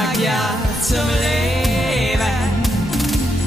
sag ja zum Leben.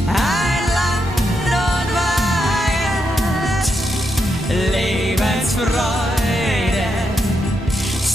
Ein Land und Weihend, Lebensfreude,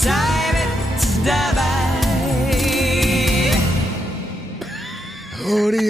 sei mit dabei. Odi,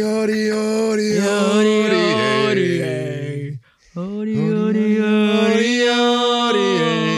ey. Odi, odi,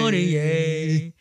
odi, ey.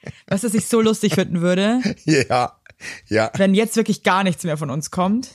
Ich so lustig finden würde? Ja, ja. wenn jetzt wirklich gar nichts mehr von uns kommt.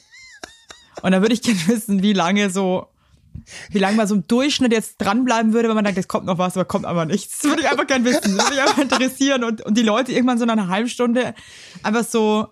Und da würde ich gerne wissen, wie lange so, wie lange man so im Durchschnitt jetzt dranbleiben würde, wenn man denkt, es kommt noch was, aber kommt aber nichts. Das würde ich einfach gerne wissen. Das würde mich einfach interessieren. Und, und die Leute irgendwann so nach einer halben Stunde einfach so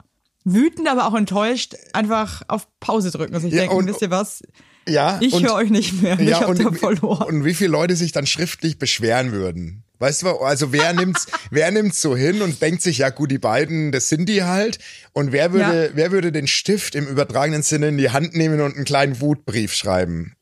wütend, aber auch enttäuscht einfach auf Pause drücken. Also ich Ja, denke, und- wisst ihr was? Ja, Ich höre euch nicht mehr. ich hab und, da verloren. und wie viele Leute sich dann schriftlich beschweren würden. Weißt du, also wer nimmt's, wer nimmt's so hin und denkt sich, ja gut, die beiden, das sind die halt. Und wer würde, Ja. wer würde den Stift im übertragenen Sinne in die Hand nehmen und einen kleinen Wutbrief schreiben?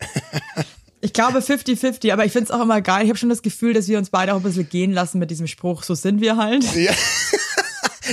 Ich glaube 50-50, aber ich finde es auch immer geil. Ich habe schon das Gefühl, dass wir uns beide auch ein bisschen gehen lassen mit diesem Spruch, so sind wir halt. Ja.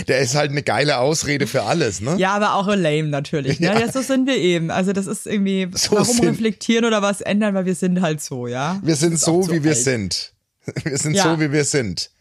Der ist halt eine geile Ausrede für alles, ne? Ja, aber auch lame natürlich. Ne? Ja. Ja. so sind wir eben. Also das ist irgendwie, So warum sind- reflektieren oder was ändern, weil wir sind halt so, ja. Wir sind so, so wie wir alt. sind. Wir sind Ja. so, wie wir sind.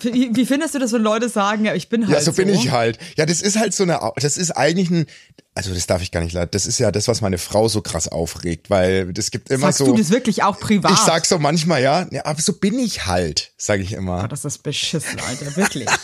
Wie, wie findest du das, wenn Leute sagen, ja, ich bin halt Ja, so bin ich halt. Ja, das ist halt so eine, das ist eigentlich ein, also das darf ich gar nicht leid. Das ist ja das, was meine Frau so krass aufregt, weil das gibt immer Sagst so. du das wirklich auch privat? Ich sag so manchmal, ja, ja, aber so bin ich halt, sage ich immer. Das ist beschissen, Alter, wirklich.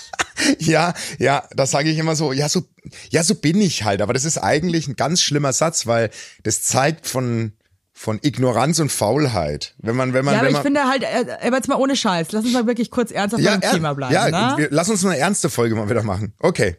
Ja, ja, das sage ich immer so, ja, so, ja, so bin ich halt, aber das ist eigentlich ein ganz schlimmer Satz, weil das zeigt von von Ignoranz und Faulheit. Wenn man, wenn man, ja, aber wenn ich man, finde halt, äh, aber jetzt mal ohne Scheiß, lass uns mal wirklich kurz ernsthaft beim er- Thema bleiben, ja, ne? wir, lass uns eine ernste Folge mal wieder machen. Okay.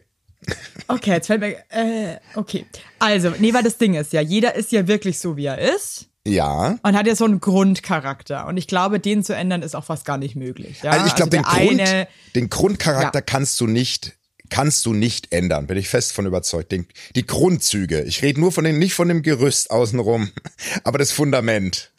Okay, jetzt fällt mir, äh, okay. Also, nee, weil das Ding ist ja, jeder ist ja wirklich so, wie er ist. Ja. Und hat ja so einen Grundcharakter. Und ich glaube, den zu ändern ist auch fast gar nicht möglich. Ja? Also ich glaube, der den, Grund, eine, den Grundcharakter Ja. kannst du nicht, kannst du nicht ändern, bin ich fest von überzeugt. Den, die Grundzüge. Ich rede nur von dem, nicht von dem Gerüst außenrum, aber das Fundament.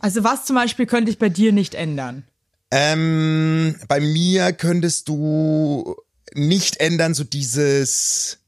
Also was zum Beispiel könnte ich bei dir nicht ändern? Ähm, bei mir könntest du nicht ändern, so dieses,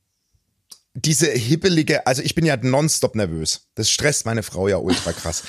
diese hibbelige, also ich bin ja nonstop nervös. Das stresst meine Frau ja ultra krass.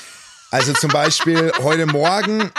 Also zum Beispiel heute Morgen,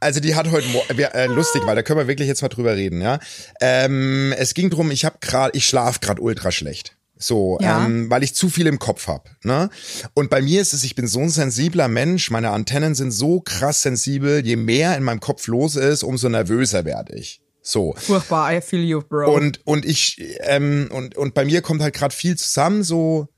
also die hat heute äh, lustig, weil da können wir wirklich jetzt mal drüber reden, ja. Ähm, es ging drum, ich habe gerade, ich schlaf gerade ultra schlecht. So, Ja. ähm, weil ich zu viel im Kopf hab. Ne? Und bei mir ist es, ich bin so ein sensibler Mensch, meine Antennen sind so krass sensibel, je mehr in meinem Kopf los ist, umso nervöser werde ich. So. Furchtbar, I feel you, bro. Und, und ich, ähm, und, und bei mir kommt halt gerade viel zusammen, so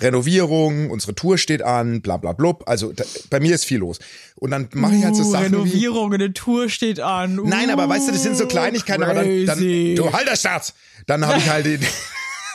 Renovierung, unsere Tour steht an, bla bla blub. Also da, bei mir ist viel los. Und dann mache ich halt so uh, Sachen wie. Renovierung, eine Tour steht an. Nein, aber weißt du, das sind so Uh, Kleinigkeiten, aber dann, dann crazy. du halt das Start. Dann habe ich halt den,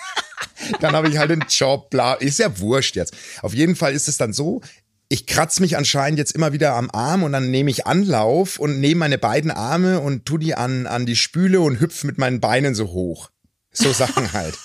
dann habe ich halt den Job, bla, ist ja wurscht jetzt. Auf jeden Fall ist es dann so, ich kratze mich anscheinend jetzt immer wieder am Arm und dann nehme ich Anlauf und nehme meine beiden Arme und tu die an, an die Spüle und hüpf mit meinen Beinen so hoch. So Sachen halt.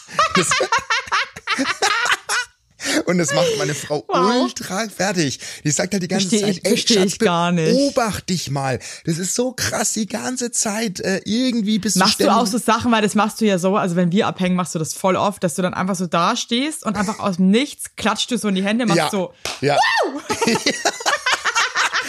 Und das macht meine Frau Wow. ultra fertig. Die sagt halt die ganze Versteh Zeit, ich- ey, Schatz, ich gar nicht. beobacht dich mal. Das ist so krass die ganze Zeit. Äh, irgendwie bist Machst du du ständig- auch so Sachen, weil das machst du ja so, also wenn wir abhängen, machst du das voll oft, dass du dann einfach so da stehst und einfach aus dem Nichts klatscht du so in die Hände, machst ja, so, ja. ja,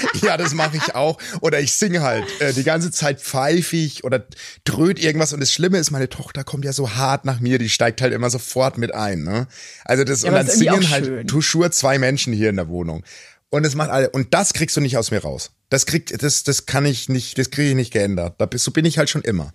das mache ich auch. Oder ich singe halt äh, die ganze Zeit pfeifig oder dröht irgendwas. Und das Schlimme ist, meine Tochter kommt ja so hart nach mir, die steigt halt immer sofort mit ein. Ne? Also das, und aber dann irgendwie singen halt toujours zwei Menschen hier in der Wohnung. Und das macht alle, und das kriegst du nicht aus mir raus. Das kriegt, das, das kann ich nicht, das kriege ich nicht geändert. Da bist, so bin ich halt schon immer.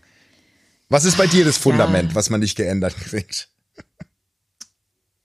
Was ist bei dir das Fundament, was man nicht geändert kriegt?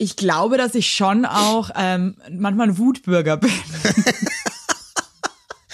ich glaube, dass ich schon auch ähm, manchmal ein Wutbürger bin.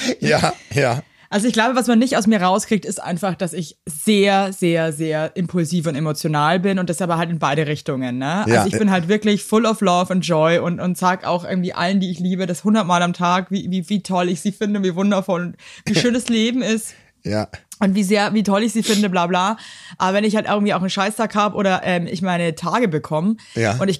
Ja, ja. Also ich glaube, was man nicht aus mir rauskriegt, ist einfach, dass ich sehr, sehr, sehr impulsiv und emotional bin und das aber halt in beide Richtungen. Ne? Ja. Also ich bin halt wirklich full of love and joy und, und sag auch irgendwie allen, die ich liebe, das hundertmal am Tag, wie, wie, wie toll ich sie finde, wie wundervoll und wie schön das Leben ist. Ja. und wie sehr, wie toll ich sie finde, bla bla. Aber wenn ich halt irgendwie auch einen Scheißtag habe oder ähm, ich meine Tage bekomme Ja. und ich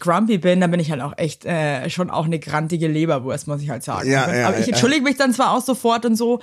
grumpy bin, dann bin ich halt auch echt äh, schon auch eine grantige Leberwurst, muss ich halt sagen. Ja, ja, Aber ich entschuldige mich dann zwar auch sofort und so,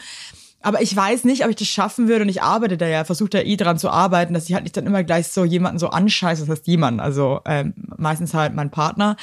Aber ich weiß nicht, ob ich das schaffen würde und ich arbeite da ja, versuche da eh dran zu arbeiten, dass ich halt nicht dann immer gleich so jemanden so anscheiße, das heißt jemanden, also ähm, meistens halt mein Partner,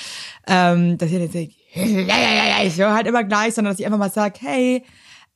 ähm, dass ich dann sage, ja, ja, ja, ja, ich höre halt immer gleich, sondern dass ich einfach mal sage, hey,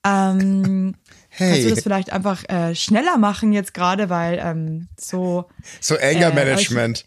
ähm, kannst du Hey, das vielleicht einfach äh, schneller machen jetzt gerade, weil ähm, so, so Anger äh, Management.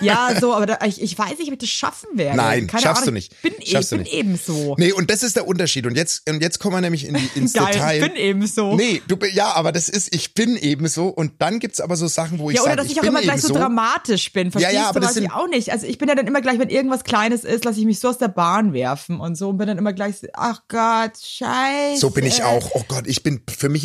ja, so, aber da, ich, ich weiß nicht, ob ich das schaffen werde. Nein, Keine schaffst Ahnung, du nicht. Ich bin, Schaffst ich bin nicht. eben so. Nee, und das ist der Unterschied. Und jetzt, und jetzt kommen wir nämlich in, ins Geil, Detail. ich bin eben so. Nee, du, ja, aber das ist, ich bin eben so. Und dann gibt's aber so Sachen, wo ich Ja, oder sage, dass ich ich auch immer gleich so, dramatisch bin. Verstehst ja, aber du, das weiß ich sind- auch nicht. Also ich bin ja dann immer gleich, wenn irgendwas Kleines ist, lasse ich mich so aus der Bahn werfen und so und bin dann immer gleich, ach Gott, scheiße. So bin ich auch. Oh Gott, ich bin, für mich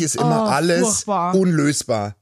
ist immer Oh, alles furchtbar. unlösbar.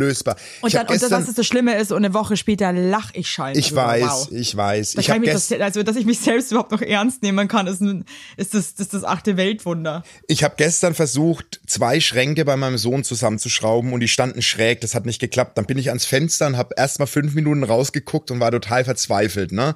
Unlösbar. Und, ich dann, hab und das, gestern, was das, Schlimme ist, und eine Woche später lach ich scheiße. ich weiß, ich weiß. Da Ich habe ich das, also, dass ich mich selbst überhaupt noch ernst nehmen kann, ist, ein, ist, das, das, das achte Weltwunder. ich hab gestern versucht, zwei Schränke bei meinem Sohn zusammenzuschrauben und die standen schräg. Das hat nicht geklappt. Dann bin ich ans Fenster und habe erst mal fünf Minuten rausgeguckt und war total verzweifelt. Ne?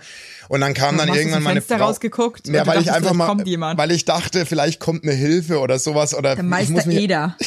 Und dann kam dann irgendwann meine Fenster Frau. rausgeguckt? Ja, weil ich einfach mal, weil ich dachte, vielleicht kommt eine Hilfe oder sowas oder Der ich muss Meister mich, Eder.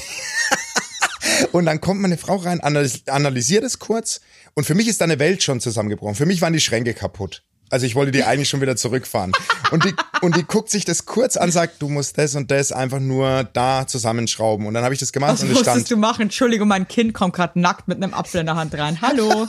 Und dann kommt meine Frau rein, analys analysiert es kurz und für mich ist da eine Welt schon zusammengebrochen. Für mich waren die Schränke kaputt. Also ich wollte die eigentlich schon wieder zurückfahren. Und die, und die guckt sich das kurz an, sagt, du musst das und das einfach nur da zusammenschrauben. Und dann habe ich das gemacht Was und es stand. musstest du machen? Entschuldigung, mein Kind kommt gerade nackt mit einem Apfel in der Hand rein. Hallo.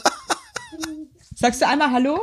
Sagst du einmal Hallo?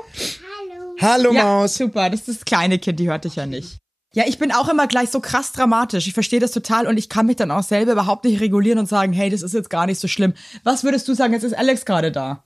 Hallo Ja, Maus. super. Das ist das kleine Kind, die hört dich ja nicht. Ja, ich bin auch immer gleich so krass dramatisch. Ich verstehe das total und ich kann mich dann auch selber überhaupt nicht regulieren und sagen, hey, das ist jetzt gar nicht so schlimm. Was würdest du sagen? Jetzt ist Alex gerade da.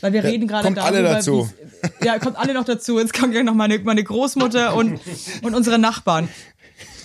Weil wir reden gerade kommt darüber. alle dazu. Ja, kommt alle noch dazu. Jetzt kommt gleich noch meine, meine Großmutter und, und unsere Nachbarn.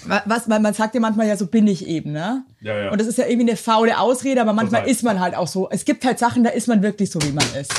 Wa- Was, man, man sagt ja manchmal ja, so bin ich eben, ne? Ja, ja. Und das ist ja irgendwie eine faule Ausrede, aber manchmal Total. ist man halt auch so. Es gibt halt Sachen, da ist man wirklich so, wie man ist.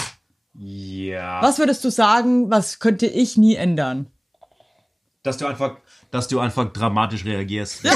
Ja. Was würdest du sagen, was könnte ich nie ändern? Dass du einfach, dass du einfach dramatisch reagierst.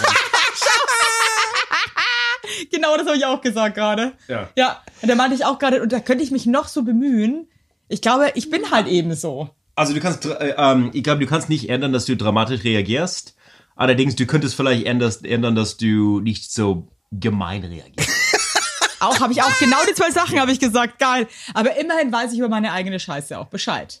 Genau, das habe ich auch gesagt gerade. Ja. Ja, und da meinte ich auch gerade, und da könnte ich mich noch so bemühen. Ich glaube, ich bin halt eben so. Also du kannst, äh, ähm, ich glaube, du kannst nicht ändern, dass du dramatisch reagierst. Allerdings, du könntest vielleicht ändern, ändern dass du nicht so gemein reagierst. Auch habe ich auch genau die zwei Sachen habe ich gesagt, geil. Aber immerhin weiß ich über meine eigene Scheiße auch Bescheid.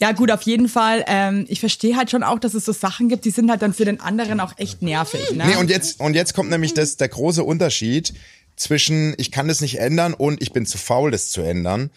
Ja, gut, auf jeden Fall. Ähm, ich verstehe halt schon auch, dass es so Sachen gibt, die sind halt dann für den anderen auch echt nervig. Ne? Nee, und jetzt, und jetzt kommt nämlich das, der große Unterschied zwischen, ich kann das nicht ändern und ich bin zu faul, das zu ändern.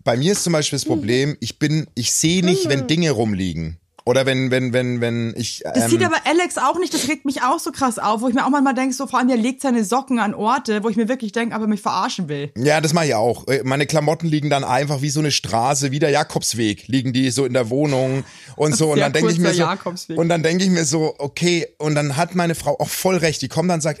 Bei mir ist zum Beispiel das Problem, ich bin, ich sehe nicht, wenn Dinge rumliegen. Oder wenn, wenn, wenn, wenn ich. Das Ähm, sieht aber Alex auch nicht, das regt mich auch so krass auf, wo ich mir auch manchmal denke, so vor allem, der legt seine Socken an Orte, wo ich mir wirklich denke, aber mich verarschen will. ja, das mache ich auch. Äh, Meine Klamotten liegen dann einfach wie so eine Straße, wie der Jakobsweg, liegen die so in der Wohnung und so. Und dann denke ich mir so, Jakobsweg. und dann denke ich mir so, okay, und dann hat meine Frau auch voll recht. Die kommt dann und sagt,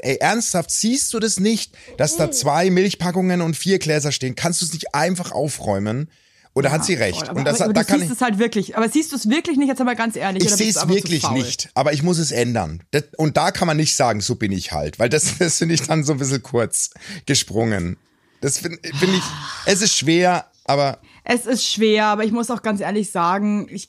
ey, ernsthaft, siehst du das nicht, dass da zwei Milchpackungen und vier Gläser stehen? Kannst du es nicht einfach aufräumen? Oder hat sie recht? Voll. Aber, und das, aber, aber da du kann siehst ich, es halt wirklich. Aber siehst du es wirklich nicht, jetzt aber ganz ehrlich. ich sehe es wirklich nicht, aber ich muss es ändern. Das, und da kann man nicht sagen, so bin ich halt, weil das, das finde ich dann so ein bisschen kurz gesprungen. Das finde find ich, es ist schwer, aber Es ist schwer, aber ich muss auch ganz ehrlich sagen, ich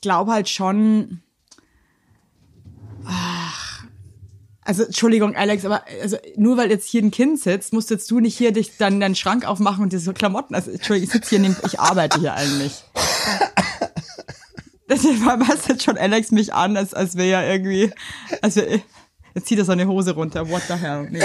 glaube halt schon. Ach, also Entschuldigung, Alex, aber also nur weil jetzt hier ein Kind sitzt, musst jetzt du nicht hier dich dann deinen Schrank aufmachen und dir so Klamotten. Also Entschuldigung, ich sitze hier, neben, ich arbeite hier eigentlich. Deswegen was jetzt schon Alex mich an, als, als wäre ja irgendwie, als wär, jetzt zieht er seine Hose runter. What the hell? Nee.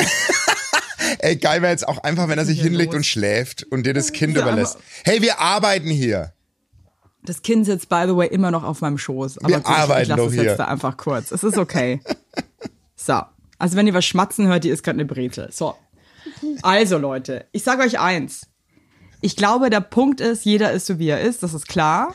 ey, geil wäre jetzt auch einfach, wenn er sich hinlegt los? und schläft und dir das Kind Ja, überlässt. Hey, wir arbeiten hier. Das Kind sitzt, by the way, immer noch auf meinem Schoß. Aber Wir gut, arbeiten ich lasse es hier. jetzt da einfach kurz. Es ist okay. so. Also wenn ihr was schmatzen hört, die ist gerade eine Brete. So. Also Leute, ich sage euch eins. Ich glaube, der Punkt ist, jeder ist so, wie er ist, das ist klar.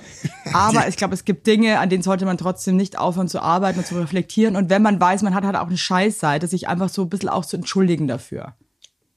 Aber ich glaube, es gibt Dinge, an denen sollte man trotzdem nicht aufhören zu arbeiten und zu reflektieren. Und wenn man weiß, man hat halt auch eine Scheißseite, sich einfach so ein bisschen auch zu entschuldigen dafür.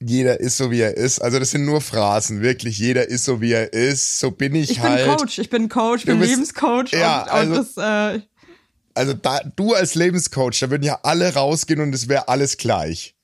Jeder ist so, wie er ist. Also das sind nur Phrasen, wirklich. Jeder ist so, wie er ist. So bin ich, Ich bin halt. Coach, ich bin Coach, ich bin bist- Lebenscoach Ja, und, also- und das, äh, Also da, du als Lebenscoach, da würden ja alle rausgehen und es wäre alles gleich.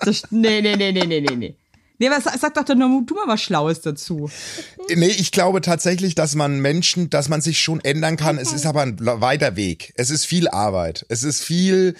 Das, nee, nee, nee, nee, nee, nee, nee. Nee, was sag doch dann nur du mal was Schlaues dazu. Nee, ich glaube tatsächlich, dass man Menschen, dass man sich schon ändern kann. Es ist aber ein weiter Weg. Es ist viel Arbeit. Es ist viel,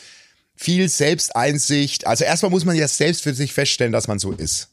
viel Selbsteinsicht. Also erstmal muss man ja selbst für sich feststellen, dass man so ist.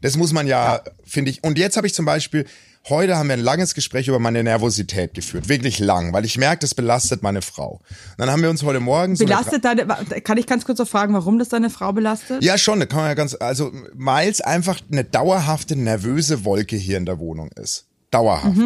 Das muss man ja, finde ich. Und jetzt habe ich zum Beispiel, heute haben wir ein langes Gespräch über meine Nervosität geführt. Wirklich lang, weil ich merke, das belastet meine Frau. Und dann haben wir uns heute Morgen so Belastet deine, kann ich ganz kurz noch fragen, warum das deine Frau belastet? Ja, schon, da kann man ja ganz, also, weil es einfach eine dauerhafte nervöse Wolke hier in der Wohnung ist. Dauerhaft.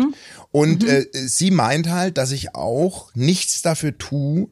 Und Äh, sie meint halt, dass ich auch nichts dafür tue,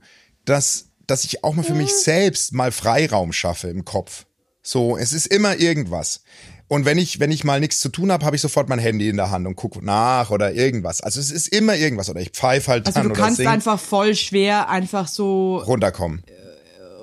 dass, dass ich auch mal für mich selbst mal Freiraum schaffe im Kopf. So, es ist immer irgendwas. Und wenn ich, wenn ich mal nichts zu tun habe, habe ich sofort mein Handy in der Hand und gucke nach oder irgendwas. Also es ist immer irgendwas. Oder ich pfeife halt Also dann du oder kannst sing, einfach voll schwer einfach so runterkommen.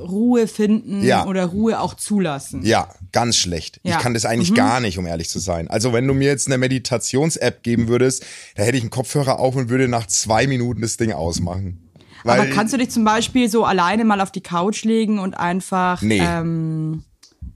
Ruhe finden Ja. oder Ruhe auch zulassen. Ja, ganz schlecht. Ja. Mhm. Ich kann das eigentlich gar nicht, um ehrlich zu sein. Also wenn du mir jetzt eine Meditations-App geben würdest, da hätte ich einen Kopfhörer auf und würde nach zwei Minuten das Ding ausmachen. Weil, Aber kannst du dich zum Beispiel so alleine mal auf die Couch legen und einfach Nee. ähm,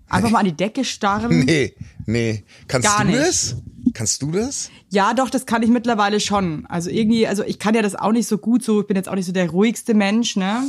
einfach mal an die Decke starren? Nee, nee. Kannst Gar du nicht. das? Kannst du das? Ja, doch, das kann ich mittlerweile schon. Also irgendwie, also ich kann ja das auch nicht so gut so, ich bin jetzt auch nicht so der ruhigste Mensch, ne?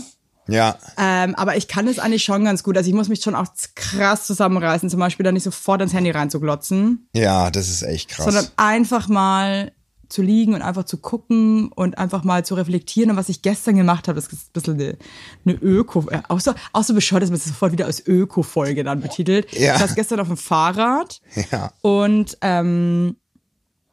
Ja. Ähm, aber ich kann es eigentlich schon ganz gut. Also ich muss mich schon auch krass zusammenreißen, zum Beispiel da nicht sofort ins Handy reinzuglotzen, Ja, das ist echt krass. sondern einfach mal zu liegen und einfach zu gucken und einfach mal zu reflektieren. Und was ich gestern gemacht habe, das ist ein bisschen eine, eine Öko, äh, auch so, auch so bescheuert, dass man es sofort wieder als Öko-Folge dann betitelt. Ja. Ich saß gestern auf dem Fahrrad ja. und ähm,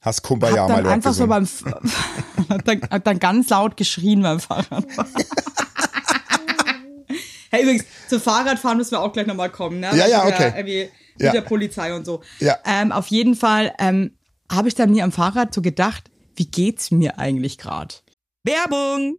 Hast Kumbaya hab mal dann dort einfach so gesungen. beim F- hab dann, hab dann ganz laut geschrien beim Fahrradfahren. hey, übrigens, zum Fahrradfahren müssen wir auch gleich nochmal kommen, ne? Ja, ja, Mit der- okay. Mit Ja. der Polizei und so. Ja. Ähm, auf jeden Fall ähm, habe ich dann mir am Fahrrad so gedacht, wie geht's mir eigentlich gerade? Werbung!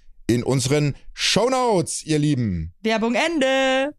in unseren Shownotes, ihr Lieben. Werbung Ende.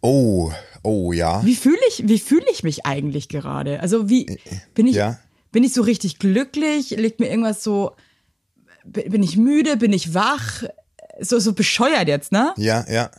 Oh, oh ja. Wie fühle ich, wie fühle ich mich eigentlich gerade? Also wie bin ich, Ja. bin ich so richtig glücklich? Liegt mir irgendwas so, bin bin ich müde? Bin ich wach? So, so bescheuert jetzt, ne? Ja, ja.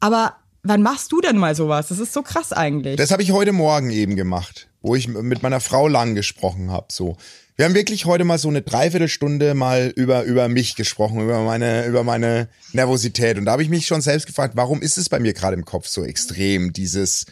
Aber wann machst du denn mal sowas? Das ist so krass eigentlich. Das habe ich heute Morgen eben gemacht, wo ich mit meiner Frau lang gesprochen habe. So, wir haben wirklich heute mal so eine Dreiviertelstunde mal über über mich gesprochen, über meine über meine Nervosität. Und da habe ich mich schon selbst gefragt, warum ist es bei mir gerade im Kopf so extrem dieses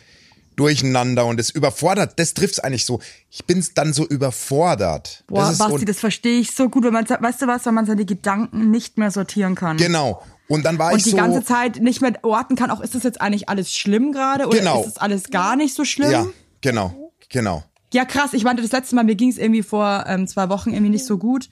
Durcheinander und es überfordert. Das trifft's eigentlich so. Ich bin dann so überfordert. Boah, das ist Basti, und- das verstehe ich so gut, wenn man, weißt du was, wenn man seine Gedanken nicht mehr sortieren kann. genau. Und dann war und ich die so. ganze Zeit nicht mehr orten kann, auch ist das jetzt eigentlich alles schlimm gerade oder Genau. ist das alles gar nicht so schlimm? ja, genau, genau. Ja, krass. Ich meinte, das letzte Mal, mir ging es irgendwie vor ähm, zwei Wochen irgendwie nicht so gut.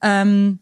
Ähm,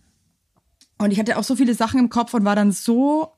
und ich hatte auch so viele Sachen im Kopf und war dann so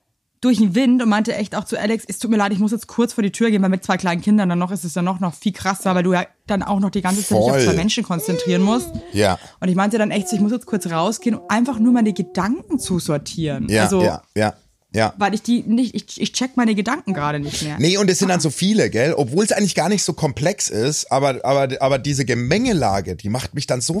durch den Wind und meinte echt auch zu Alex, es tut mir leid, ich muss jetzt kurz vor die Tür gehen, weil mit zwei kleinen Kindern dann noch ist es ja noch, noch viel krasser, weil du ja dann auch noch die ganze Zeit dich auf zwei Menschen konzentrieren musst. Ja. Und ich meinte dann echt so, ich muss jetzt kurz rausgehen, um einfach nur meine Gedanken zu sortieren. Ja, also, ja, ja, ja. weil ich die nicht, ich, ich check meine Gedanken gerade nicht mehr. Nee, und es sind dann so viele, gell? Obwohl es eigentlich gar nicht so komplex ist, aber, aber, aber diese Gemengelage, die macht mich dann so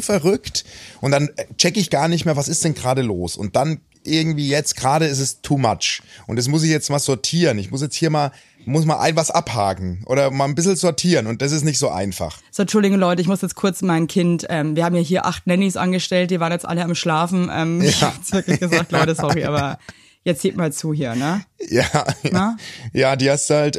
verrückt und dann check ich gar nicht mehr, was ist denn gerade los? Und dann irgendwie jetzt gerade ist es too much. Und das muss ich jetzt mal sortieren. Ich muss jetzt hier mal, muss mal ein was abhaken oder mal ein bisschen sortieren und das ist nicht so einfach. So, Entschuldigung, Leute, ich muss jetzt kurz mein Kind, ähm, wir haben ja hier acht Nannies angestellt, die waren jetzt alle am Schlafen. Ähm, Ich Ja. hab's wirklich gesagt, Leute, sorry, aber jetzt seht mal zu hier, ne? Ja, ja. Na? ja die hast du halt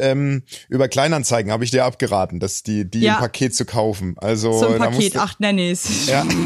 ähm, über Kleinanzeigen habe ich dir abgeraten, dass die die Ja. im Paket zu kaufen. Also So ein Paket, du- acht Nannies. Ja.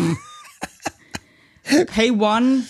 Pay one,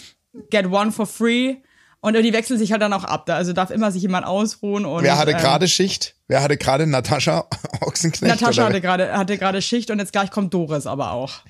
get one for free. Und die wechseln sich halt dann auch ab. Da- Also darf immer sich jemand ausruhen. Und, Wer hatte ähm, gerade Schicht? Wer hatte gerade Natascha Ochsenknecht? Natascha hatte gerade hatte gerade Schicht und jetzt gleich kommt Doris aber auch.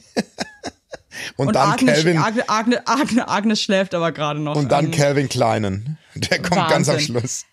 Und, Und dann Agnes, Calvin Agnes, Agnes, Agnes, Agnes schläft aber gerade noch. und dann Ähm, Calvin Kleinen. Der kommt ganz am Wahnsinn. Schluss.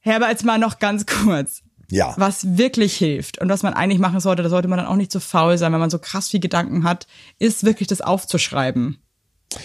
Herber, jetzt mal noch ganz kurz. Ja. Was wirklich hilft und was man eigentlich machen sollte, da sollte man dann auch nicht so faul sein, wenn man so krass viel Gedanken hat, ist wirklich das aufzuschreiben.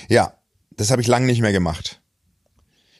Ja, das habe ich lange nicht mehr gemacht.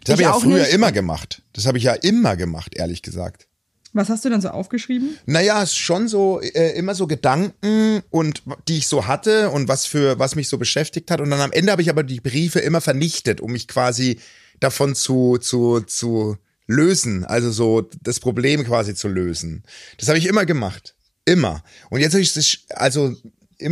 Das habe Ich ja früher nicht. immer gemacht. Das habe ich ja immer gemacht, ehrlich gesagt. Was hast du denn so aufgeschrieben? Naja, schon so äh, immer so Gedanken und die ich so hatte und was für was mich so beschäftigt hat und dann am Ende habe ich aber die Briefe immer vernichtet, um mich quasi davon zu zu zu lösen, also so das Problem quasi zu lösen. Das habe ich immer gemacht, immer. Und jetzt habe ich das also im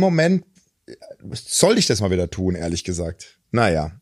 Moment äh, soll ich das mal wieder tun, ehrlich gesagt. Naja.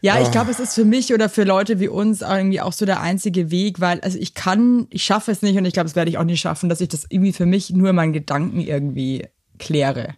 Ja, ich glaube, es ist für mich oder für Leute wie uns irgendwie auch so der einzige Weg, weil also ich kann, ich schaffe es nicht und ich glaube, das werde ich auch nicht schaffen, dass ich das irgendwie für mich nur in meinen Gedanken irgendwie kläre.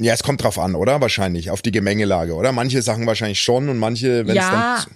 Ja, es kommt drauf an, oder? Wahrscheinlich auf die Gemengelage, oder? Manche Sachen wahrscheinlich schon und manche, wenn es Ja, dann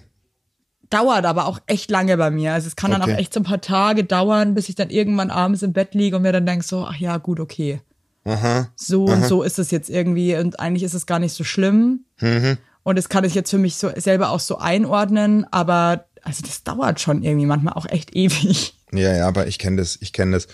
dauert aber auch echt lange bei mir. Also es kann dann Okay. auch echt so ein paar Tage dauern, bis ich dann irgendwann abends im Bett liege und mir dann denke so, ach ja, gut, okay. So und so ist es jetzt irgendwie und eigentlich ist es gar nicht so schlimm. Mhm. Und das kann ich jetzt für mich so selber auch so einordnen, aber also das dauert schon irgendwie manchmal auch echt ewig. Ja, ja, aber ich kenne das, ich kenne das.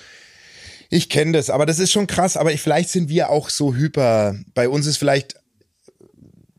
Ich kenne das, aber das ist schon krass, aber ich, vielleicht sind wir auch so hyper. Bei uns ist vielleicht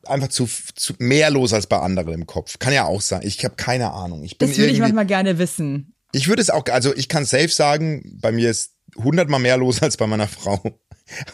einfach zu, zu mehr los als bei anderen im Kopf. Kann ja auch sein. Ich habe keine Ahnung. Ich bin Das würde ich manchmal gerne wissen. Ich würde es auch, also ich kann safe sagen, bei mir ist hundertmal mehr los als bei meiner Frau.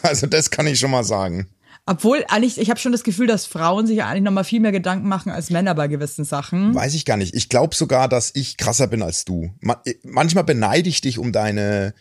Also das kann ich schon mal sagen. Obwohl, eigentlich, ich habe schon das Gefühl, dass Frauen sich ja eigentlich nochmal viel mehr Gedanken machen als Männer bei gewissen Sachen. Weiß ich gar nicht. Ich glaube sogar, dass ich krasser bin als du. Ma manchmal beneide ich dich um deine.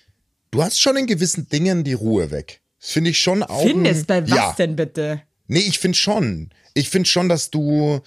Du hast schon in gewissen Dingen die Ruhe weg. Das finde ich schon auch. Findest, bei was ja. denn bitte? Nee, ich finde schon. Ich finde schon, dass du,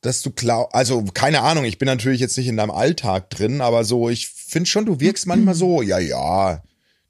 dass du klar, also keine Ahnung, ich bin natürlich jetzt nicht in deinem Alltag drin, aber so, ich finde schon, du wirkst manchmal so, ja, ja,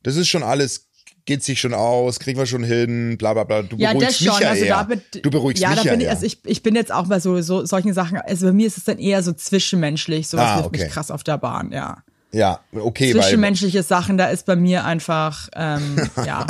das ist schon alles, geht sich schon aus, kriegen wir schon hin, bla bla bla. Du Ja, beruhigst das schon. mich ja also eher. damit, du beruhigst ja, mich da ja bin ich, eher. also ich, ich bin jetzt auch bei so, so solchen Sachen, also bei mir ist es dann eher so zwischenmenschlich, sowas Ah, okay. mich krass auf der Bahn, ja. ja, okay, weil Zwischenmenschliche Sachen, da ist bei mir einfach, ähm, ja.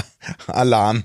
Alarm.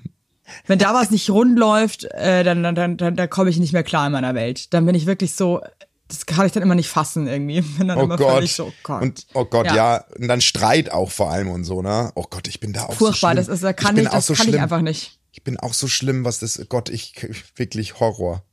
Wenn da was nicht rund läuft, äh, dann, dann, dann, dann, dann komme ich nicht mehr klar in meiner Welt. Dann bin ich wirklich so, das kann ich dann immer nicht fassen irgendwie. Bin dann Oh immer Gott. völlig so, oh Gott. Und oh Gott, ja. Und dann Streit auch vor allem und so, ne? Oh Gott, ich bin da auch so Furchtbar, schlimm. das ist, da kann ich, das so kann schlimm. ich einfach nicht. Ich bin auch so schlimm, was das, Gott, ich, wirklich Horror.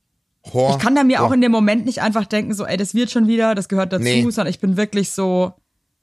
Horror. Ich kann da mir auch in dem Moment nicht einfach denken, so, ey, das wird schon wieder, das gehört dazu, Nee. sondern ich bin wirklich so,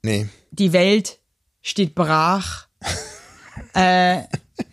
Nee. die Welt steht brach. äh,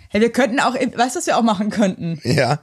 hey, wir könnten auch, weißt du, was wir auch machen könnten? Ja.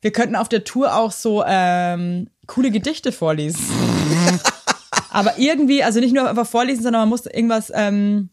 Wir könnten auf der Tour auch so ähm, coole Gedichte vorlesen. Aber irgendwie, also nicht nur einfach vorlesen, sondern man muss irgendwas, ähm,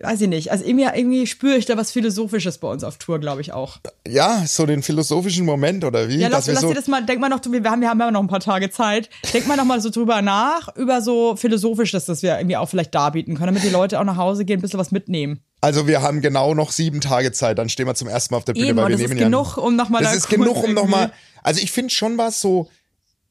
weiß ich nicht. Also irgendwie, irgendwie spüre ich da was Philosophisches bei uns auf Tour, glaube ich auch. Ja, so den philosophischen Moment oder wie? Ja, lass, lass so, dir das mal, denk mal noch, wir haben, wir haben ja noch ein paar Tage Zeit. Denk mal noch mal so drüber nach, über so Philosophisches, das wir irgendwie auch vielleicht darbieten können, damit die Leute auch nach Hause gehen, ein bisschen was mitnehmen. also wir haben genau noch sieben Tage Zeit, dann stehen wir zum ersten Mal auf der Bühne, Eben, weil wir das ist nehmen ja. genug, um noch mal Das da ist genug, um nochmal. Also ich finde schon was so.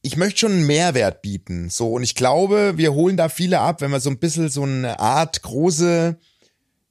Ich möchte schon einen Mehrwert bieten. So, und ich glaube, wir holen da viele ab, wenn wir so ein bisschen so eine Art große,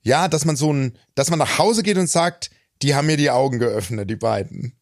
ja, dass man so ein, dass man nach Hause geht und sagt, die haben mir die Augen geöffnet, die beiden.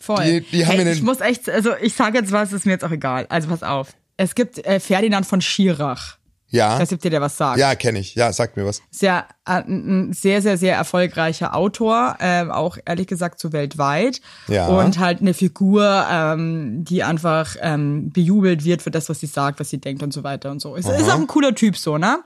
Voll. Die- die haben hey, mir ich muss echt, also ich sage jetzt was, ist mir jetzt auch egal. Also pass auf. Es gibt äh, Ferdinand von Schirach. Ja. Ich weiß nicht, ob dir der was sagt. Ja, kenne ich. Ja, sag mir was. Ja ein, ein sehr, sehr, sehr erfolgreicher Autor, ähm, auch ehrlich gesagt so weltweit. Ja. Und halt eine Figur, ähm, die einfach ähm, bejubelt wird für das, was sie sagt, was sie denkt und so weiter und so. Ist, ist auch ein cooler Typ so, ne?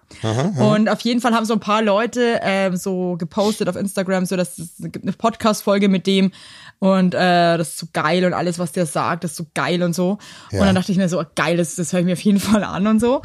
Und auf jeden Fall haben so ein paar Leute ähm, so gepostet auf Instagram, so dass es gibt eine Podcast-Folge mit dem und äh, das ist so geil und alles, was der sagt, ist so geil und so. Ja. Und dann dachte ich mir so, geil, das, das höre ich mir auf jeden Fall an und so.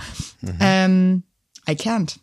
Ähm, I can't.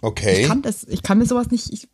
Okay. Ich kann das, ich kann mir sowas nicht. Ich,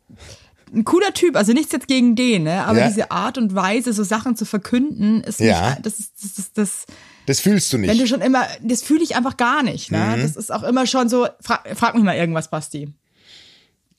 ein cooler Typ, also nichts jetzt gegen den, ne? Aber Ja. diese Art und Weise, so Sachen zu verkünden, ist Ja. nicht, das ist, das ist, das, das fühlst du wenn du nicht. schon immer, das fühle ich einfach gar nicht, Mhm. ne? Das ist auch immer schon so, frag, frag mich mal irgendwas, Basti.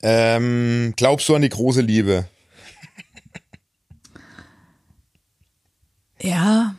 Ähm, glaubst du an die große Liebe? Ja,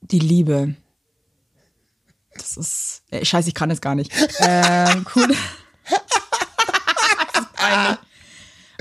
die Liebe. Das ist, äh, scheiße, ich kann es gar nicht. Ähm, cool. peinlich.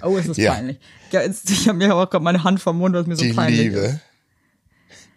Oh, es ist Ja. peinlich. Ja, jetzt, ich habe mir auch gerade meine Hand vom Mund, was mir so Die peinlich ist.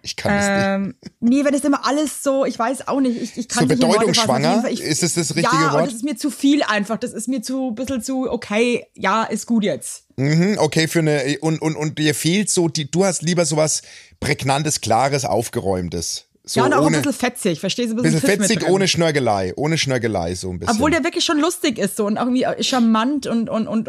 Ich kann es nicht. Ähm, nee, wenn das immer alles so, ich weiß auch nicht, ich, ich kann So nicht bedeutungsschwanger? Fall, Ist es das richtige ja, Wort? und das ist mir zu viel einfach. Das ist mir zu, bisschen zu, okay, ja, ist gut jetzt. Mhm, okay, für eine und und und dir fehlt so die du hast lieber sowas prägnantes, klares, aufgeräumtes. So ja, und auch ohne ein bisschen fetzig, verstehst du? Ein bisschen, bisschen fetzig, ohne Schnörgelei, ohne Schnörgelei so ein bisschen. Obwohl der wirklich schon lustig ist so und auch irgendwie charmant und, und, und,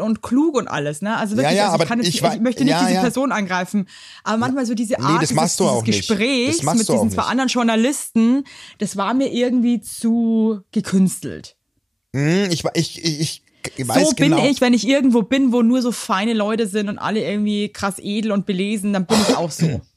und klug und alles, ne? Also wirklich, Ja, ja, also aber ich, kann jetzt, ich ich, wa- möchte nicht ja, diese ja. Person angreifen, aber manchmal so diese Art das dieses, du dieses auch nicht. Gesprächs mit diesen zwei anderen Journalisten, das war mir irgendwie zu gekünstelt. Hm, ich, ich, ich, ich weiß so bin genau. ich, wenn ich irgendwo bin, wo nur so feine Leute sind und alle irgendwie krass edel und belesen, dann bin ich auch so.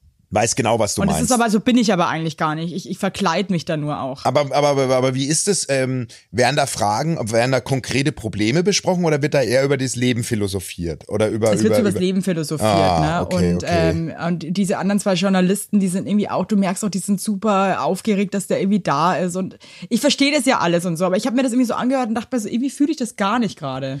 weiß genau, was du Und meinst. ist aber, so bin ich aber eigentlich gar nicht. Ich, ich verkleid mich da nur auch. aber, aber, aber, aber wie ist es? Ähm, werden da Fragen, werden da konkrete Probleme besprochen oder wird da eher über das Leben philosophiert? Oder über, Es wird über, über das Leben philosophiert, Ah, ne? okay, und, okay. Ähm, und diese anderen zwei Journalisten, die sind irgendwie auch, du merkst auch, die sind super aufgeregt, dass der irgendwie da ist. Und ich verstehe das ja alles und so, aber ich habe mir das irgendwie so angehört und dachte mir so, irgendwie fühle ich das gar nicht gerade.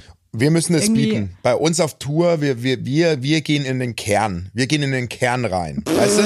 Wir müssen es bieten. Bei uns auf Tour, wir, wir, wir, wir gehen in den Kern. Wir gehen in den Kern rein. Weißt du?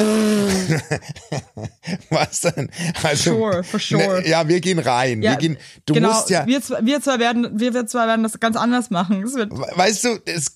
Was denn? Also, Sure, for sure. Ne, ja, wir gehen rein. wir gehen, du genau, musst ja, wir, zwei- wir zwei werden, wir, wir zwei werden das ganz anders machen. Weißt du, es,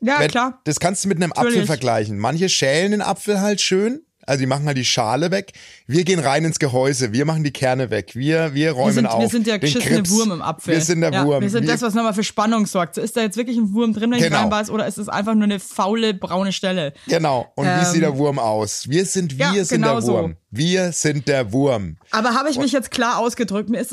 Ja, wenn- klar. das kannst du mit einem Apfel Natürlich. vergleichen. Manche schälen den Apfel halt schön. Also die machen halt die Schale weg. Wir gehen rein ins Gehäuse. Wir machen die Kerne weg. Wir, wir räumen wir sind, auf. wir sind der geschissene. Wurm im Apfel. Wir sind der ja, Wurm. Wir sind das, was nochmal für Spannung sorgt. So, ist da jetzt wirklich ein Wurm drin, wenn ich Genau. reinbeiß, oder ist es einfach nur eine faule braune Stelle? Genau. Und wie sieht der Wurm aus? Wir sind, wir Ähm, Ja, sind genau der so. Wir sind der Wurm. Aber habe ich mich jetzt klar ausgedrückt? Mir ist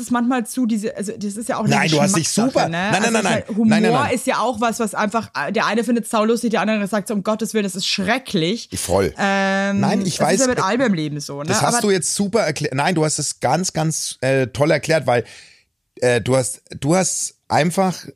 es manchmal zu diese, also das ist ja auch eine Nein, du hast dich super- Ne? Nein, nein, also nein, ist nein. Halt, Humor Nein, nein, nein. ist ja auch was, was einfach, der eine findet es saulustig, der andere sagt so, um Gottes Willen, das ist schrecklich. Voll. Ähm, Nein, ich das weiß, ist ja mit äh, allem im Leben so. Ne? Das hast Aber du jetzt super erklärt. Nein, du hast es ganz, ganz äh, toll erklärt, weil äh, du hast, du hast einfach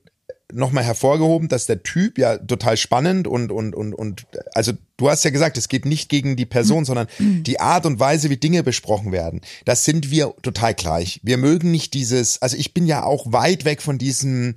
nochmal hervorgehoben, dass der Typ ja total spannend und, und, und, und, also du hast ja gesagt, es geht nicht gegen die Person, sondern die Art und Weise, wie Dinge besprochen werden. Das sind wir total gleich. Wir mögen nicht dieses, also ich bin ja auch weit weg von diesen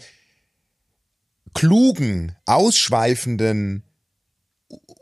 klugen, ausschweifenden,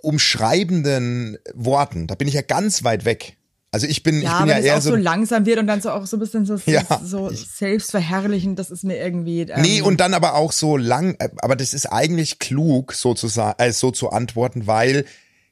umschreibenden Worten. Da bin ich ja ganz weit weg. Also ich bin, ja, ich bin ja eher auch so, so, langsam wird und dann so auch so ein bisschen so, Ja. so selbstverherrlichend, das ist mir irgendwie. Ähm, Nee, und dann aber auch so lang, äh, aber das ist eigentlich klug, so zu, äh, so zu antworten, weil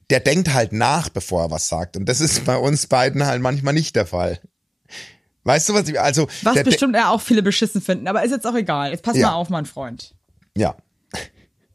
der denkt halt nach, bevor er was sagt. Und das ist bei uns beiden halt manchmal nicht der Fall. Weißt du, was ich, also. was bestimmt ja auch viele beschissen finden, aber ist jetzt auch egal. Jetzt pass Ja. mal auf, mein Freund. Ja.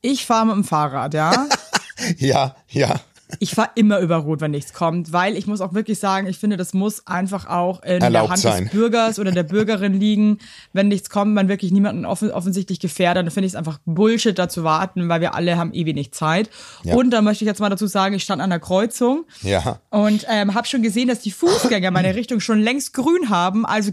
Ich fahre mit dem Fahrrad, ja. Ja, ja. Ich fahre immer über Rot, wenn nichts kommt, weil ich muss auch wirklich sagen, ich finde, das muss einfach auch in Erlaubt der Hand sein. des Bürgers oder der Bürgerin liegen. Wenn nichts kommt, man wirklich niemanden offen, offensichtlich gefährdet, dann finde ich es einfach Bullshit, da zu warten, weil wir alle haben eh wenig Zeit. Ja. Und dann möchte ich jetzt mal dazu sagen, ich stand an der Kreuzung Ja. und ähm, habe schon gesehen, dass die Fußgänger meine Richtung schon längst grün haben. Also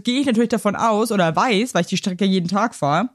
gehe ich natürlich davon aus oder weiß, weil ich die Strecke jeden Tag fahre.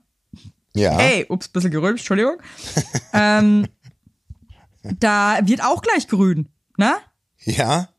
Ja. Hey, ups, bisschen gerülpst, Entschuldigung. ähm, da wird auch gleich grün, ne? Ja.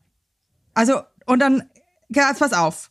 Also, und dann, ja, jetzt pass auf.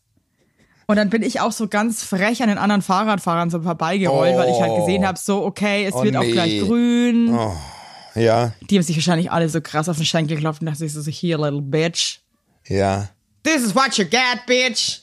Und dann bin ich auch so ganz frech an den anderen Fahrradfahrern so vorbeigerollt, weil ich halt gesehen habe, so, okay, es Oh, wird auch nee. gleich grün. Ja. Die haben sich wahrscheinlich alle so krass auf den Schenkel geklopft und dachten sich so, so, here, little bitch. Ja. This is what you get, bitch.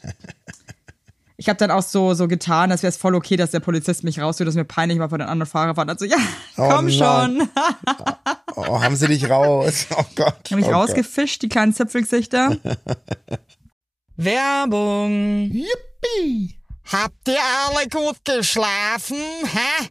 ich habe dann auch so, so getan, als wäre es voll okay, dass der Polizist mich raustut, dass mir peinlich war von den anderen Fahrern. Also ja, Oh komm nein. schon. Oh, haben sie dich raus? Oh Gott. Hab mich oh rausgefischt, die kleinen Zipfelgesichter. Werbung. Yippie. Habt ihr alle gut geschlafen? Hä?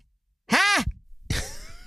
Hä?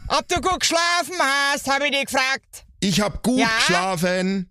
Ob du gut geschlafen hast, habe ich dich gefragt. Ich hab gut Ja? geschlafen.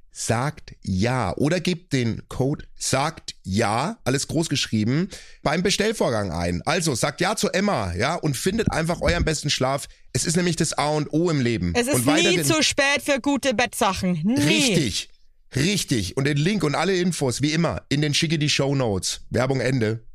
sagt ja oder gebt den Code sagt ja, alles groß geschrieben, beim Bestellvorgang ein. Also sagt ja zu Emma, ja, und findet einfach euren besten Schlaf. Es ist nämlich das A und O im Leben. Es ist nie zu spät für gute Bettsachen. Nie. Richtig. Richtig. Und den Link und alle Infos, wie immer, in den schicke die Show Notes. Werbung Ende.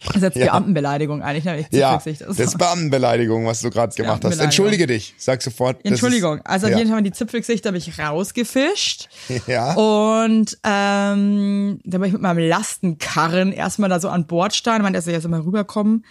Das ist jetzt Ja. Beamtenbeleidigung eigentlich. Ne? Ja, das ist Beamtenbeleidigung, was du gerade gemacht hast. Entschuldige dich. Sag sofort. Entschuldigung. Ist, Also auf ja. jeden Fall die Zipfelgesichter habe ich rausgefischt. Ja. Und ähm, da bin ich mit meinem Lastenkarren erstmal da so an Bord stehen, meinte, er soll jetzt mal rüberkommen.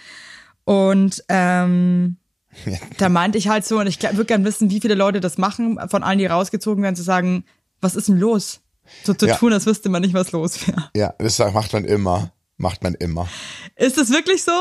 Und ähm, da meinte ich halt so, und ich würde gerne wissen, wie viele Leute das machen, von allen, die rausgezogen werden, zu sagen, was ist denn los? So zu Ja. tun, als wüsste man nicht, was los wäre. Ja, das macht man immer. Macht man immer. Ist das wirklich so?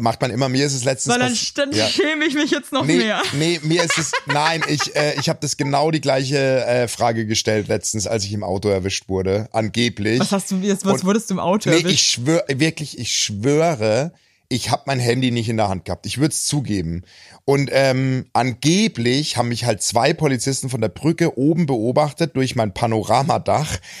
Macht man immer. Mir ist es letztens Weil dann, dann ja. schäme ich mich jetzt noch Nee, mehr. nee, mir ist es, nein, ich, äh, ich habe das genau die gleiche äh, Frage gestellt letztens, als ich im Auto erwischt wurde, angeblich. Was hast du jetzt, was Und- wurdest du im Auto Nee, erwischt? ich schwöre, wirklich, ich schwöre, ich habe mein Handy nicht in der Hand gehabt. Ich würde es zugeben. Und ähm, angeblich haben mich halt zwei Polizisten von der Brücke oben beobachtet durch mein Panoramadach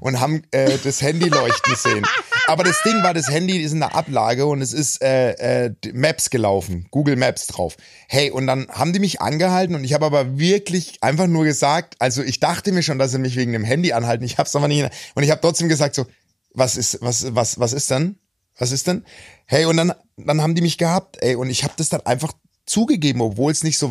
und haben äh, das Handy leuchten sehen. Aber das Ding war, das Handy ist in der Ablage und es ist äh, äh, Maps gelaufen, Google Maps drauf. Hey, und dann haben die mich angehalten und ich habe aber wirklich einfach nur gesagt, also ich dachte mir schon, dass sie mich wegen dem Handy anhalten. Ich habe es aber nicht. Und ich habe trotzdem gesagt so, was ist, was, was, was ist denn? Was ist denn? Hey, und dann, dann haben die mich gehabt, ey, und ich habe das dann einfach zugegeben, obwohl es nicht so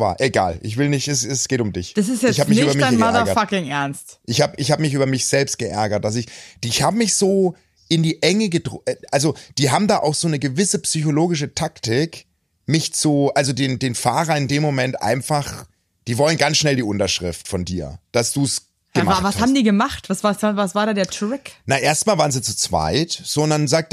war. Egal, ich will nicht, es, es geht um dich. Das ist jetzt nicht dein motherfucking Ernst. Ich habe ich hab mich über mich selbst geärgert, dass ich, die, ich habe mich so in die Enge gedrückt, also die haben da auch so eine gewisse psychologische Taktik, mich zu, also den, den Fahrer in dem Moment einfach, die wollen ganz schnell die Unterschrift von dir, dass du es gemacht wa- was hast. haben die gemacht? Was, was, was war da der Trick? Na, erstmal waren sie zu zweit. So, und dann sagt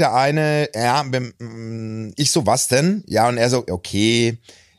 der eine, ja, mm, ich so, was denn? Ja, und er so, okay,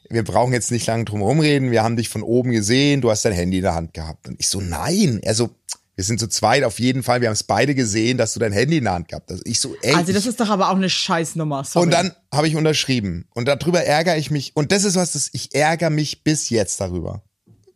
wir brauchen jetzt nicht lange drum rumreden, wir haben dich von oben gesehen, du hast dein Handy in der Hand gehabt. Und ich so, nein. Er so, wir sind zu zweit auf jeden Fall, wir haben es beide gesehen, dass du dein Handy in der Hand gehabt hast. Ich so, ey. Also das ist doch aber auch eine Scheißnummer. Sorry. und dann habe ich unterschrieben. Und darüber ärgere ich mich. Und das ist was, das, ich ärgere mich bis jetzt darüber.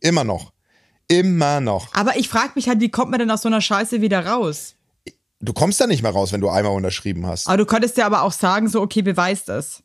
Immer noch. Immer noch. aber ich frage mich halt, wie kommt man denn aus so einer Scheiße wieder raus? Du kommst da nicht mehr raus, wenn du einmal unterschrieben hast. Aber du könntest ja aber auch sagen, so, okay, beweist es.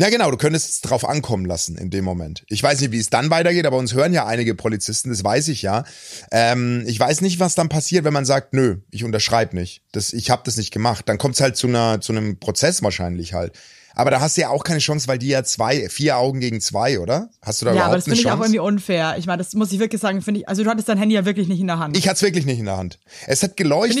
Na genau, du könntest es drauf ankommen lassen in dem Moment. Ich weiß nicht, wie es dann weitergeht, aber uns hören ja einige Polizisten, das weiß ich ja. Ähm, ich weiß nicht, was dann passiert, wenn man sagt, nö, ich unterschreibe nicht. Das, ich habe das nicht gemacht. Dann kommt es halt zu, einer, zu einem Prozess wahrscheinlich halt. Aber da hast du ja auch keine Chance, weil die ja zwei, vier Augen gegen zwei, oder? Hast du da Ja, überhaupt aber das eine finde ich auch Chance? irgendwie unfair. Ich meine, das muss ich wirklich sagen, finde ich, also du hattest dein Handy ja wirklich nicht in der Hand. ich hatte es wirklich nicht in der Hand. Es hat geleuchtet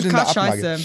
ich in der Ablage. scheiße.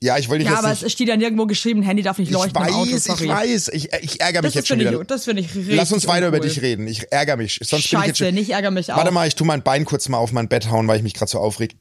Ja, ich wollte dich Ja, aber nicht. es steht ja nirgendwo geschrieben, Handy darf nicht ich leuchten im Auto, weiß, sorry. ich weiß. Ich, ich ärgere mich Das jetzt schon wieder. ich, das finde ich richtig Lass uns weiter über uncool. dich reden. Ich ärgere mich. Sonst bin ich jetzt Scheiße, schon, nicht ärgere mich auch. Warte mal, ich tu mein Bein kurz mal auf mein Bett hauen, weil ich mich gerade so aufreg.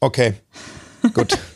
Okay. Gut.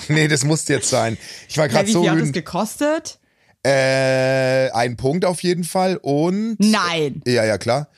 nee, das musste jetzt sein. Ich war gerade wie so viel hat das wütend. gekostet? Äh, ein Punkt auf jeden Fall und. Nein. Ja, ja, klar.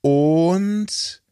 Und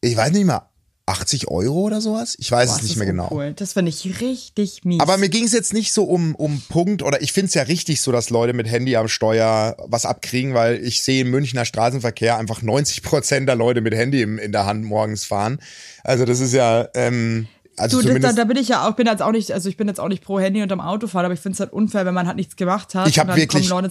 ich weiß nicht mal, 80 Euro oder sowas? Ich weiß Boah, es nicht mehr genau. uncool. Das finde ich richtig mies. Aber mir ging es jetzt nicht so um, um Punkt oder ich finde es ja richtig so, dass Leute mit Handy am Steuer was abkriegen, weil ich sehe im Münchner Straßenverkehr einfach 90 Prozent der Leute mit Handy im, in der Hand morgens fahren. Also das ist ja, ähm, also Du, da, da bin ich ja auch, bin jetzt auch nicht, also ich bin jetzt auch nicht pro Handy unterm Autofahren, aber ich finde es halt unfair, wenn man halt nichts gemacht hat. Ich hab und dann wirklich- kommen Leute und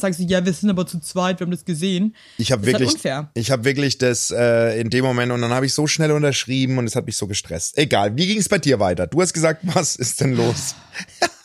sagen so, ja, wir sind aber zu zweit, wir haben das gesehen. Ich habe halt wirklich, unfair. ich habe wirklich das äh, in dem Moment und dann habe ich so schnell unterschrieben und es hat mich so gestresst. Egal, wie ging es bei dir weiter? Du hast gesagt, was ist denn los?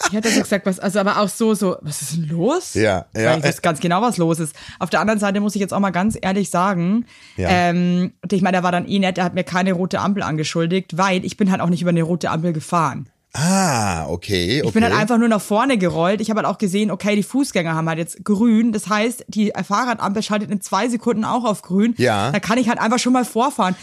Ich hätte so gesagt, was, also aber auch so, so, was ist denn los? Ja, ja. Weil ich weiß ganz genau, was los ist. Auf der anderen Seite muss ich jetzt auch mal ganz ehrlich sagen, Ja. ähm, und ich meine, der war dann eh nett, der hat mir keine rote Ampel angeschuldigt, weil ich bin halt auch nicht über eine rote Ampel gefahren. Ah, okay, okay. Ich bin halt einfach nur nach vorne gerollt. Ich habe halt auch gesehen, okay, die Fußgänger haben halt jetzt grün. Das heißt, die Fahrradampel schaltet in zwei Sekunden auch auf grün. Ja. Da kann ich halt einfach schon mal vorfahren.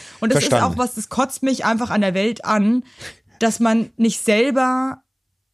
Und das Verstanden. ist auch was, das kotzt mich einfach an der Welt an, dass man nicht selber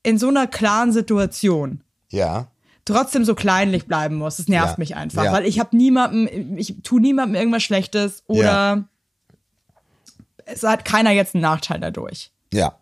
in so einer klaren Situation Ja. trotzdem so kleinlich bleiben muss. Das nervt Ja. mich einfach, Ja. weil ich habe niemandem, ich tu niemandem irgendwas Schlechtes oder Ja. es hat keiner jetzt einen Nachteil dadurch. Ja.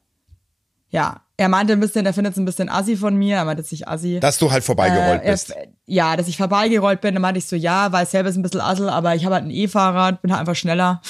Ja, er meinte ein bisschen, er findet es ein bisschen assi von mir, er meinte sich assi. Dass du halt vorbeigerollt Äh, er- bist. Ja, dass ich vorbeigerollt bin, dann meinte ich so, ja, weil selber ist ein bisschen assel, aber ich habe halt ein E-Fahrrad, bin halt einfach schneller,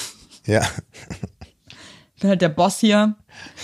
Ja. bin halt der Boss hier.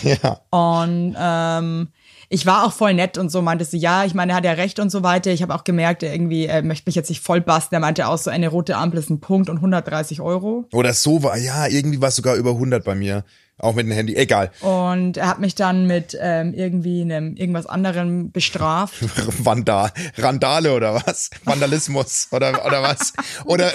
Ja. Und ähm, ich war auch voll nett und so, meinte sie, ja, ich meine, er hat ja recht und so weiter. Ich habe auch gemerkt, er irgendwie, er möchte mich jetzt nicht voll basten. Er meinte auch so, eine rote Ampel ist ein Punkt und 130 Euro. Oder so war, ja, irgendwie war es sogar über 100 bei mir. Auch mit dem Handy. Egal. Und er hat mich dann mit ähm, irgendwie einem irgendwas anderem bestraft. Vandal. Randale oder was? Vandalismus oder, oder was? Oder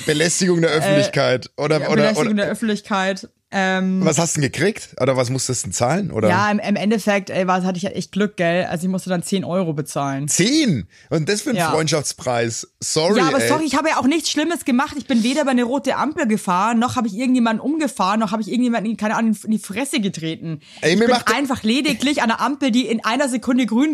Belästigung der Öffentlichkeit. oder, oder, Äh, Belästigung oder, der Öffentlichkeit. Ähm, was hast du denn gekriegt? Oder was musstest du denn zahlen? Oder? ja, im, im Endeffekt, ey, was hatte ich echt Glück, gell? Also ich musste dann 10 Euro bezahlen. Zehn! Und das für einen Ja. Freundschaftspreis. Sorry. Ja, aber ey. sorry, ich habe ja auch nichts Schlimmes gemacht. Ich bin weder über eine rote Ampel gefahren, noch habe ich irgendjemanden umgefahren, noch habe ich irgendjemanden, in- keine Ahnung, in die Fresse getreten. Ey, ich bin einfach lediglich an einer Ampel, die in einer Sekunde grün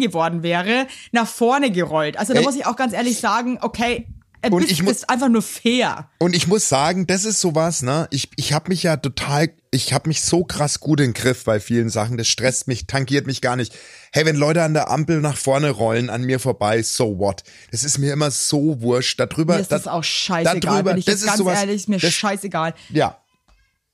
geworden wäre, nach vorne gerollt. Also da Ey. muss ich auch ganz ehrlich sagen, okay, ein Und bisschen ich ist einfach nur fair. Und ich muss sagen, das ist sowas, ne? Ich, ich habe mich ja total, ich habe mich so krass gut im Griff bei vielen Sachen. Das stresst mich, tangiert mich gar nicht. Hey, wenn Leute an der Ampel nach vorne rollen, an mir vorbei, so what? Das ist mir immer so wurscht. Darüber, Mir ist das da- auch scheißegal, darüber, ich das jetzt ist ganz sowas, ehrlich, ist mir das, scheißegal. Ja.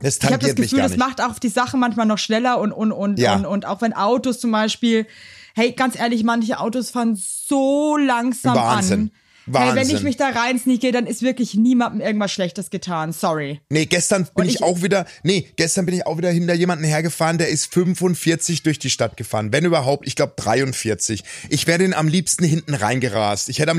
Das Ich habe tangiert das Gefühl, das macht auch die Sache manchmal noch schneller und und und Ja. und, und auch wenn Autos zum Beispiel, hey, ganz ehrlich, manche Autos fahren so langsam Wahnsinn. an. Hey, wenn Wahnsinn. ich mich da rein sneake, dann ist wirklich niemandem irgendwas Schlechtes getan. Sorry. Nee, gestern bin ich, ich- auch wieder, nee, gestern bin ich auch wieder hinter jemanden hergefahren, der ist 45 durch die Stadt gefahren. Wenn überhaupt, ich glaube 43. Ich wäre den am liebsten hinten reingerast. Ich hätte am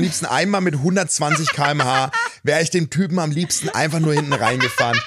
liebsten einmal mit 120 kmh, wäre ich dem Typen am liebsten einfach nur hinten reingefahren.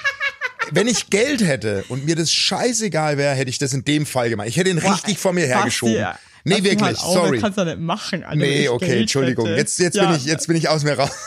Wenn ich Geld hätte und mir das scheißegal wäre, hätte ich das in dem Fall gemacht. Ich hätte ihn richtig vor mir hergeschoben. Basti, Nee, lass wirklich, halt auf, sorry. Kannst du nicht machen. Alter, Nee, okay, Geld Entschuldigung. hätte. Jetzt, jetzt ja, bin ich, jetzt bin ich aus mir raus.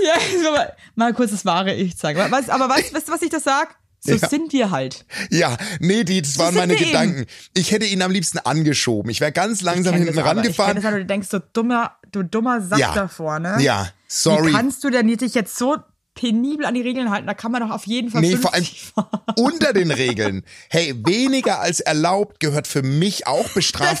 Ja, so mal, mal kurz das wahre Ich zeigen. Weißt, aber weißt, du, was ich das sag? So Ja. sind wir halt. Ja, nee, die, das waren sind meine wir eben. Gedanken. Ich hätte ihn am liebsten angeschoben. Ich wäre ganz langsam hinten das aber. Ich rangefahren. das, du denkst, du dummer, du dummer Sack Ja. da vorne. Ja, Wie sorry. kannst du denn dich jetzt so penibel an die Regeln halten? Da kann man doch auf jeden Fall Nee, vor allem 50 fahren. unter den Regeln. Hey, weniger als erlaubt gehört für mich auch bestraft Das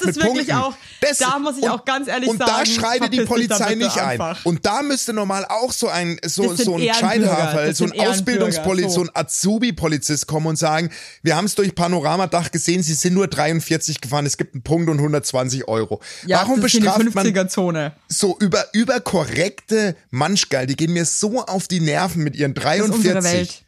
ist mit wirklich Punkten. auch- da muss ich auch ganz ehrlich und Und da sagen, schreitet die Polizei nicht ein. einfach. Und da müsste normal auch so ein so Das so ein das so ein Ausbildungspolizist, so so. ein Azubi-Polizist kommen und sagen, wir haben es durch Panoramadach gesehen, sie sind nur 43 gefahren, es gibt einen Punkt und 120 Euro. Ja, Warum das bestraft man 50er-Zone. so über überkorrekte Manschgeil, die gehen mir so auf die Nerven mit ihren Das ist unsere 43. Welt.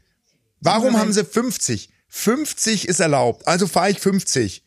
Warum haben sie 50? 50 ist erlaubt, also fahre ich 50.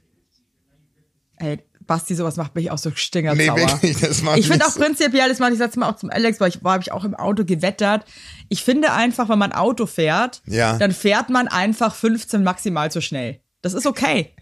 Ey, Basti, sowas macht mich auch so stingersauer. Nee, wirklich, das macht Ich finde auch prinzipiell, das mache ich letztes Mal auch zum Alex, weil ich war, habe ich auch im Auto gewettert. Ich finde einfach, wenn man Auto fährt, Ja. dann fährt man einfach 15 maximal zu schnell. Das ist okay.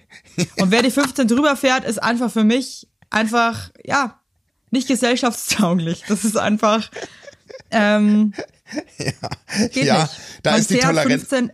Und wer die 15 drüber fährt, ist einfach für mich einfach, ja, nicht gesellschaftstauglich. Das ist einfach, ähm, geht Ja, nicht. da man ist die Toleranz- 15,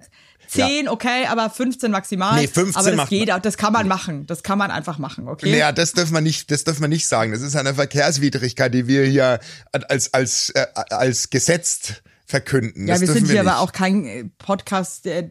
10, okay, aber 15 maximal. Nee, 15 aber das macht geht, man. das kann man machen. Das kann man einfach machen, okay? Naja, das dürfen wir nicht, das dürfen wir nicht sagen. Das ist eine Verkehrswidrigkeit, die wir hier als, als, äh, als gesetzt verkünden. ja, das wir sind hier nicht. aber auch kein äh, Podcast, äh,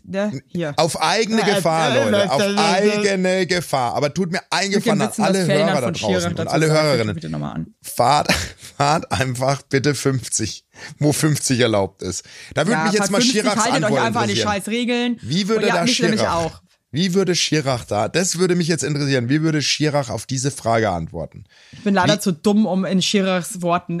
ne? hier. Auf eigene Äh, Gefahr, äh, Leute. Auf äh, eigene Gefahr. Aber tut mir eingefallen an alle Hörer da draußen Schirach und alle Hörerinnen. Fahrt, fahrt einfach bitte 50, wo 50 erlaubt ist. Da würde Ja, mich jetzt mal 50, Chiracs haltet euch einfach an die scheiß Regeln. Wie würde Und da mich Schirach, auch. Wie würde Schirach da, das würde mich jetzt interessieren, wie würde Schirach auf diese Frage antworten? Ich bin leider zu dumm, um in Schirachs Worten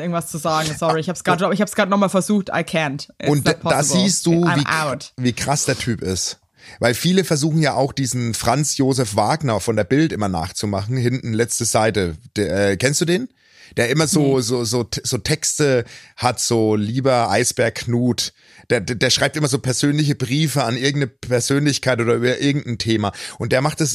irgendwas zu sagen. Sorry, ich habe es gerade, ich nochmal versucht. I can't. It's Und da siehst du, I'm wie, out. wie krass der Typ ist. Weil viele versuchen ja auch diesen Franz Josef Wagner von der Bild immer nachzumachen. Hinten letzte Seite. Der, äh, kennst du den? Der immer so, so, so, so Texte hat, so lieber Eisberg Knut. Der, der, der schreibt immer so persönliche Briefe an irgendeine Persönlichkeit oder über irgendein Thema. Und der macht es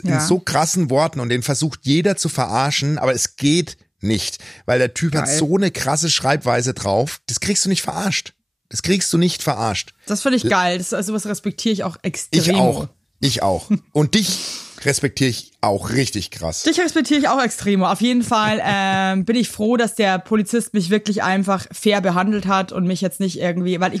in Ja. so krassen Worten und den versucht jeder zu verarschen, aber es geht nicht. Weil der Typ hat Geil. so eine krasse Schreibweise drauf. Das kriegst du nicht verarscht. Das kriegst du nicht verarscht. Das finde ich geil. Das, also, sowas respektiere ich auch extrem. Ich auch. Ich auch. Und dich respektiere ich auch richtig krass. Dich respektiere ich auch extrem. Auf jeden Fall ähm, bin ich froh, dass der Polizist mich wirklich einfach fair behandelt hat und mich jetzt nicht irgendwie, weil ich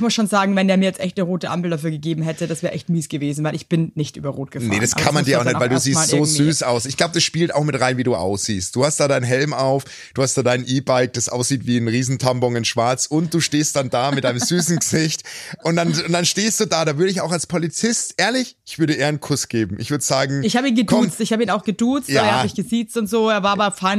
muss schon sagen, wenn der mir jetzt echt eine rote Ampel dafür gegeben hätte, das wäre echt mies gewesen, weil ich bin nicht über Rot gefahren. Nee, das Aber kann man dir auch nicht, weil du siehst so süß aus. Ich glaube, das spielt auch mit rein, wie du aussiehst. Du hast da deinen Helm auf, du hast da dein E-Bike, das aussieht wie ein Riesentambon in schwarz und du stehst dann da mit deinem süßen Gesicht und dann, und dann stehst du da, da würde ich auch als Polizist, ehrlich, ich würde eher einen Kuss geben. Ich würde sagen, Ich habe ihn komm, geduzt, ich habe ihn auch geduzt, Ja. er hat mich gesiezt und so, er war aber fein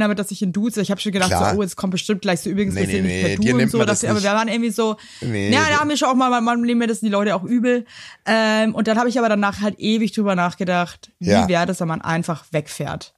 damit, dass ich ihn duze. Ich habe schon gedacht, Klar. so, oh, jetzt kommt bestimmt gleich so übrigens, Nee, nee, nee, per Du und so, man dass, das aber wir waren irgendwie so, Nee, ja, da haben wir schon auch mal, man nehmen mir das die Leute auch übel. Ähm, und dann habe ich aber danach halt ewig drüber nachgedacht, wie Ja. wäre das, wenn man einfach wegfährt.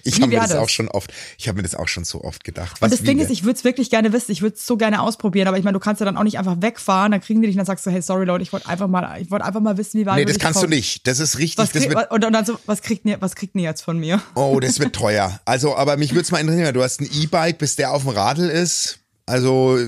ich habe mir das, das? auch schon oft, ich habe mir das auch schon so oft gedacht. Und das Ding ist, ich würde es wirklich gerne wissen, ich würde es so gerne ausprobieren, aber ich meine, du kannst ja dann auch nicht einfach wegfahren, dann kriegen die dich und dann sagst du, hey, sorry Leute, ich wollte einfach mal, ich wollte einfach mal wissen, wie weit Nee, das kannst du kommen. nicht. Das ist richtig, Was krieg, und, und dann so, was kriegt ihr, was kriegt ihr jetzt von mir? Oh, das wird teuer. Also, aber mich würde es mal interessieren, du hast ein E-Bike, bis der auf dem Radl ist. Also,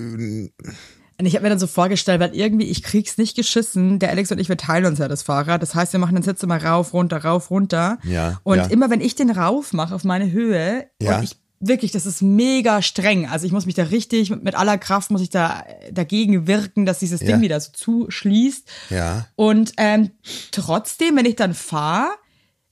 Und ich habe mir dann so vorgestellt, weil irgendwie, ich krieg's nicht geschissen. Der Alex und ich, wir teilen uns ja das Fahrrad. Das heißt, wir machen den Sitz immer rauf, runter, rauf, runter. Ja, Und ja. immer wenn ich den rauf mache auf meine Höhe, Ja. ich wirklich, das ist mega streng. Also ich muss mich da richtig, mit, mit aller Kraft muss ich da dagegen wirken, dass dieses Ja. Ding wieder so zuschließt. Ja. Und ähm, trotzdem, wenn ich dann fahre,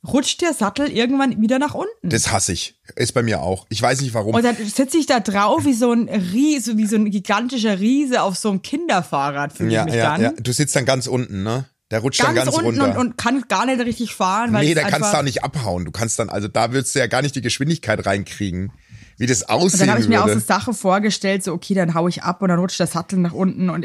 rutscht der Sattel irgendwann wieder nach unten. das hasse ich. Ist bei mir auch. Ich weiß nicht warum. Und dann sitze ich da drauf wie so ein Riese, wie so ein gigantischer Riese auf so einem Kinderfahrrad, fühle ja, ich mich ja, dann. ja. Du sitzt dann ganz unten, ne? Der rutscht dann Ganz, ganz unten runter. und, und kann gar nicht richtig fahren, weil nee, da kannst du auch nicht abhauen. Du kannst dann, also da würdest du ja gar nicht die Geschwindigkeit reinkriegen, wie das Und aussehen dann habe ich mir auch würde. so Sache vorgestellt, so okay, dann hau ich ab und dann rutscht der Sattel nach unten und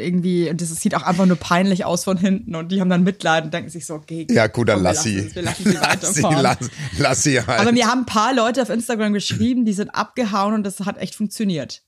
irgendwie, und das sieht auch einfach nur peinlich aus von hinten und die haben dann Mitleid und denken sich so, okay, ja, gut, dann komm, lass sie. lassen es, Wir lassen sie lass sie, weiterfahren. lass, lass sie halt. Aber mir haben ein paar Leute auf Instagram geschrieben, die sind abgehauen und das hat echt funktioniert.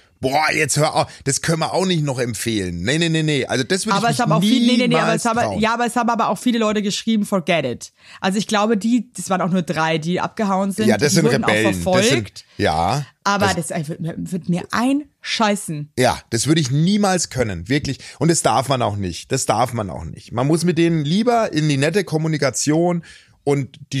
Boah, jetzt hör auf. Das können wir auch nicht noch empfehlen. Nee, nee, nee, nee. Also das würde Aber ich es haben auch viele, nee, nee, nee, aber es haben, ja, aber es haben aber auch viele Leute geschrieben, forget it. Also ich glaube, die, das waren auch nur drei, die abgehauen sind. ja, das die sind wurden Rebellen. auch verfolgt. Das sind, ja. aber das, das wird, mir- wird mir einscheißen. Ja, das würde ich niemals können, wirklich. Und das darf man auch nicht. Das darf man auch nicht. Man muss mit denen lieber in die nette Kommunikation und die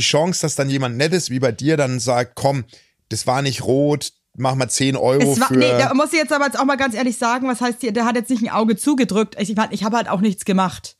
Chance, dass dann jemand Nettes wie bei dir dann sagt, komm, das war nicht rot, mach mal 10 Euro Es war, für. nee, da muss ich jetzt aber jetzt auch mal ganz ehrlich sagen, was heißt hier, der hat jetzt nicht ein Auge zugedrückt. Ich, ich, habe halt auch nichts gemacht.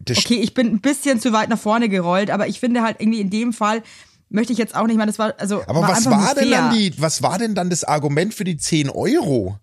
das Okay, ich bin ein bisschen zu weit nach vorne gerollt, aber ich finde halt irgendwie in dem Fall möchte ich jetzt auch nicht mal, das war, also. aber war was war denn fair, dann die, was war denn dann das Argument für die 10 Euro?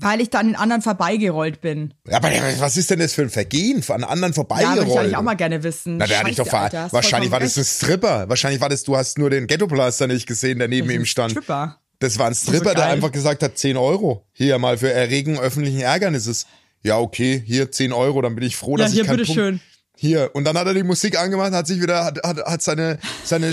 Weil ich da an den anderen vorbeigerollt bin. Aber was ist denn das für ein Vergehen? An anderen Ja, vorbeigerollt? würde ich auch mal gerne wissen. Na, der hat dich doch ver Alter, Wahrscheinlich war das ein Stripper. Wahrscheinlich war das, du hast nur den Ghetto-Blaster nicht gesehen, der neben ihm stand. Stripper. Das war ein so Stripper, der geil. einfach gesagt hat, 10 Euro. Hier mal für Erregung öffentlichen Ärgernisses. Ja, okay, hier 10 Euro, dann bin ich froh, Ja, dass hier, ich keinen bitteschön. Punkt... Hier. Und dann hat er die Musik angemacht, hat sich wieder, hat, hat, hat seine, seine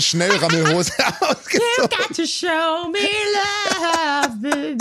Schnellrammelhose ausgezogen. Got to show me love.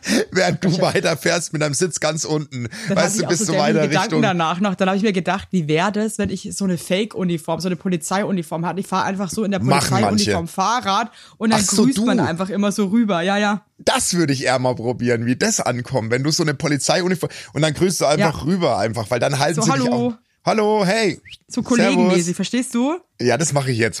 während du weiterfährst mit deinem Sitz ganz unten. Dann weißt du, bist so du weiter Gedanken Richtung. danach noch. Dann habe ich mir gedacht, wie wäre das, wenn ich so eine Fake-Uniform, so eine Polizeiuniform hatte. Ich fahre einfach so in der Polizeiuniform. Fahrrad und dann Ach so, grüßt man du. einfach immer so rüber. Ja, ja. Das würde ich eher mal probieren, wie das ankommt, wenn du so eine Polizeiuniform und dann grüßt du einfach Ja. rüber einfach, weil dann halten So, sie dich hallo. auch. Hallo, hey. So kollegenmäßig, verstehst du? Ja, das mache ich jetzt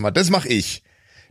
mal. Das mache ich.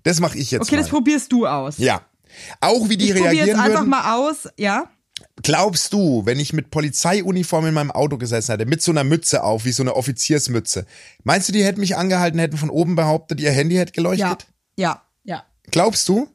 Das mache ich jetzt Okay, mal. das probierst du aus. ja. Auch wie die ich probiere jetzt reagieren einfach würden. mal aus, ja. Glaubst du, wenn ich mit Polizeiuniform in meinem Auto gesessen hätte, mit so einer Mütze auf, wie so eine Offiziersmütze, meinst du, die hätten mich angehalten, hätten von oben behauptet, ihr Handy hätte Ja, geleuchtet? ja, ja. Glaubst du?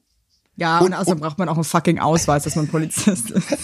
Ja, Und- und, außerdem braucht man auch einen fucking Ausweis, dass man Polizist ist.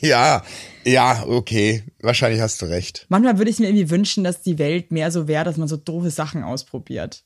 Ja, ja, okay. Wahrscheinlich hast du recht. Manchmal würde ich mir irgendwie wünschen, dass die Welt mehr so wäre, dass man so doofe Sachen ausprobiert.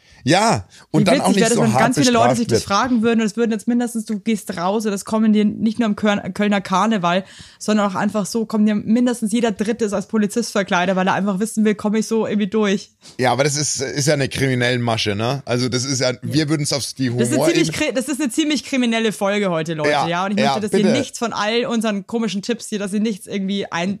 Ja, und Wie dann witzig auch nicht wäre so wenn hart ganz viele Leute sich das wird. fragen würden und es würden jetzt mindestens, du gehst raus und das kommen dir nicht nur Köln- Kölner Karneval, sondern auch einfach so, kommen dir mindestens jeder Dritte ist als Polizist verkleidet, weil er einfach wissen will, komme ich so irgendwie durch. Ja, aber das ist, ist ja eine kriminelle Masche, ne? Also das ist ja, wir würden es auf die Das ist, Humor... ziemlich, das ist eine ziemlich kriminelle Folge heute, Leute, Ja, ja. Und ich ja, möchte, dass bitte. ihr nichts von all unseren komischen Tipps hier, dass ihr nichts irgendwie ein,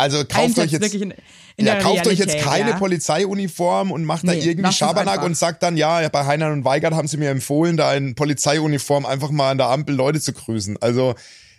also kauft euch jetzt... in, in ja, kauft euch jetzt keine ja. Polizeiuniform und macht da Nee, irgendwie lasst es Schabernack und sagt dann, ja, bei Heinern und Weigert haben sie mir empfohlen, da in Polizeiuniform einfach mal an der Ampel Leute zu grüßen. Also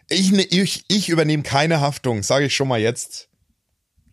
ich, ne- ich, ich übernehme keine Haftung, sage ich schon mal jetzt.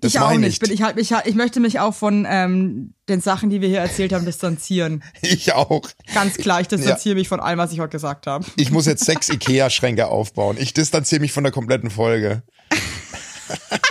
Das ich auch ich nicht. ich, halt, ich, ich möchte mich auch von ähm, den Sachen, die wir hier erzählt haben, distanzieren. Ich auch. Ganz klar, ich distanziere mich von allem, was ich heute gesagt habe. Ich muss jetzt sechs Ikea-Schränke aufbauen. Ich distanziere mich von der kompletten Folge.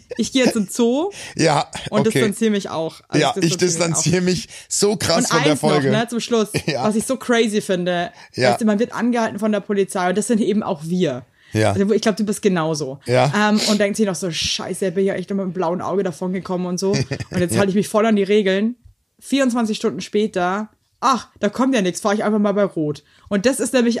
Ich gehe jetzt in Zoo Ja, und okay. distanziere mich auch. Also Ja, ich distanziere mich so krass Und von der Folge. noch, ne, zum Schluss, Ja. was ich so crazy finde. Ja. Du, man wird angehalten von der Polizei und das sind eben auch wir. Ja. Also, ich glaube, du bist genauso. Ja. Ähm, und denkt sich noch so, scheiße, ich bin ja echt noch mit einem blauen Auge davon gekommen und so. Und jetzt halte ich mich voll an die Regeln. 24 Stunden später, ach, da kommt ja nichts, fahre ich einfach mal bei Rot. Und das ist nämlich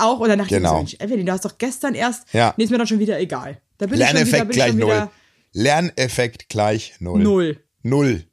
auch, und dann dachte Genau. ich mir so, Mensch, Evelyn, du hast doch gestern erst, Ja. nee, ist mir dann schon wieder egal. Da bin ich schon wieder, Lerneffekt bin ich gleich null. Lerneffekt gleich null. null. Null.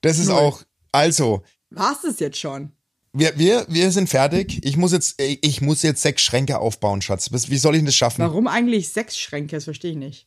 Das ist Null. auch, also, Warst es jetzt schon? wir, wir, wir sind fertig. Ich muss jetzt, ich muss jetzt sechs Schränke aufbauen, Schatz. Wie soll ich denn das schaffen? Warum eigentlich sechs Schränke? Das verstehe ich nicht.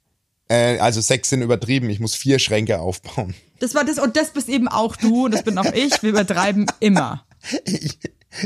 Äh, also sechs sind übertrieben. Ich muss vier Schränke aufbauen. Das war das und das bist eben auch du und das bin auch ich. Wir übertreiben immer. Ich,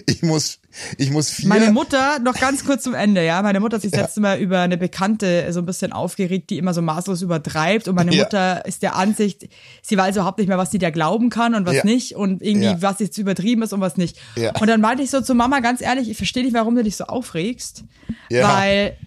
ich muss, ich muss vier. Meine Mutter, noch ganz kurz zum Ende, ja. Meine Mutter hat sich das letzte Mal über eine Bekannte so ein bisschen aufgeregt, die immer so maßlos übertreibt. Und meine Ja. Mutter ist der Ansicht, sie weiß überhaupt nicht mehr, was sie da glauben kann und was Ja. nicht. Und irgendwie, Ja. was jetzt übertrieben ist und was nicht. Ja. Und dann meinte ich so zu Mama, ganz ehrlich, ich verstehe nicht, warum du dich so aufregst. Ja. Weil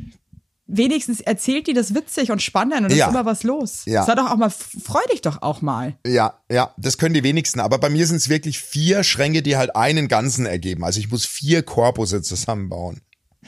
wenigstens erzählt die das witzig und spannend und Ja. ist immer was los. Ja. Sei doch auch mal, freu dich doch auch mal. Ja, ja, das können die wenigsten. Aber bei mir sind es wirklich vier Schränke, die halt einen ganzen ergeben. Also ich muss vier Korpusse zusammenbauen.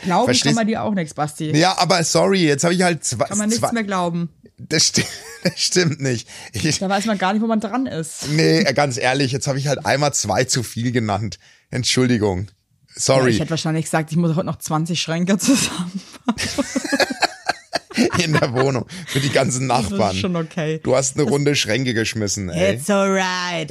Glauben Verstehst- kann man dir auch nichts, Basti. Ja, aber sorry, jetzt habe ich halt zwei. Kann man nichts zwei mehr glauben. das, sti das stimmt nicht. Ich, Da weiß man gar nicht, wo man dran ist. nee, ganz ehrlich, jetzt habe ich halt einmal zwei zu viel genannt. Entschuldigung. Ja, Sorry. ich hätte wahrscheinlich gesagt, ich muss heute noch 20 Schränke zusammen. in der Wohnung für die ganzen Das Nachbarn. ist schon okay. Du hast eine Runde Schränke geschmissen, ey. It's alright.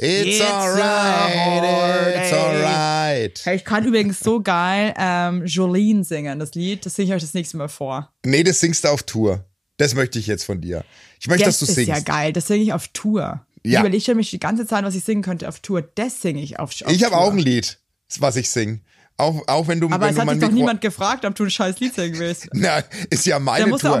It's alright. It's alright. Hey, ich kann übrigens so geil ähm, Jolene singen, das Lied. Das singe ich euch das nächste Mal vor. Nee, das singst du auf Tour. Das möchte ich jetzt von dir. Ich möchte, dass Das du ist singst. ja geil. Das singe ich auf Tour. Ja. Ich überlege mich die ganze Zeit, was ich singen könnte auf Tour. Das singe ich auf, auf Ich habe auch ein Lied, was ich sing. Auch, auch wenn du, Aber wenn es du hat dich doch Mikro- niemand gefragt, ob du ein scheiß Lied singen willst. Na, ist ja meine Der muss Tour. auch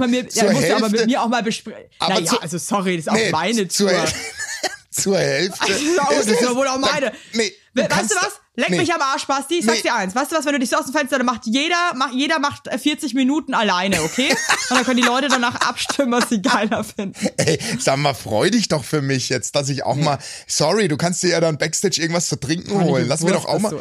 mit mir, Zur der muss ja aber mit mir auch mal besprechen. Naja, zu- also sorry, das ist auch Nee, meine zur, Tour. Häl- zur Hälfte. Das ist, auch, das ist ja wohl auch meine. Da, nee, We- weißt du was? Leck nee. mich am Arsch, Basti. Ich sag's Nee. dir eins. Weißt du was? Wenn du dich so aus dem Fenster, dann macht jeder, macht, jeder macht äh, 40 Minuten alleine, okay? Und dann können die Leute danach abstimmen, was sie geiler finden. Ey, sag mal, freu dich doch für mich jetzt, dass ich auch mal. Sorry, du kannst dir ja dann Backstage irgendwas zu trinken Mann, holen. Lass mir doch auch mal.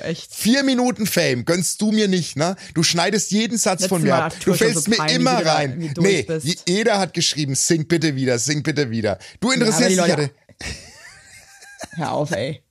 echt. Vier Minuten Fame gönnst du mir nicht, ne? Du schneidest jeden Satz von Letztes mir Mal ab. Du fällst so mir peinlich, immer da rein. Nee, bist. je- jeder hat geschrieben, sing bitte wieder, sing bitte wieder. Du interessierst die dich ja. Hör auf, ey.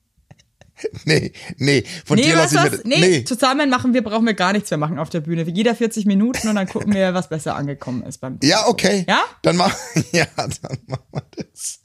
Nee, nee, von Nee, dir weißt lass du ich was? mir. Nee, zusammen machen wir, brauchen wir gar nichts mehr machen auf der Bühne. Jeder 40 Minuten und dann gucken wir, was besser angekommen ist beim Ja, okay. Ja? Dann mach, ja, dann machen wir das.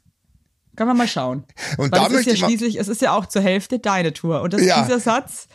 Kann man mal schauen. Und Weil da es ist ja schließlich, es ist ja auch zur Hälfte deine Tour. Und das, Ja. dieser Satz,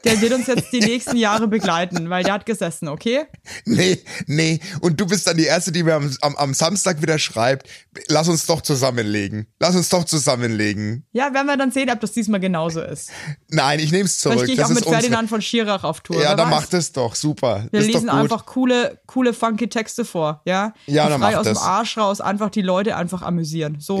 der wird uns jetzt die nächsten Jahre begleiten, weil der hat gesessen, okay? Nee, nee. Und du bist dann die Erste, die mir am, am, am Samstag wieder schreibt, lass uns doch zusammenlegen. Lass uns doch zusammenlegen. Ja, werden wir dann sehen, ob das diesmal genauso ist. Nein, ich nehme es zurück. Vielleicht gehe ich das auch mit ist unsere- Ferdinand von Schirach auf Tour. Ja, dann macht es doch. Super. Wir ist lesen einfach coole, coole, funky Texte vor, ja? Ja, dann frei mach aus das. dem Arsch raus, einfach die Leute einfach amüsieren. So,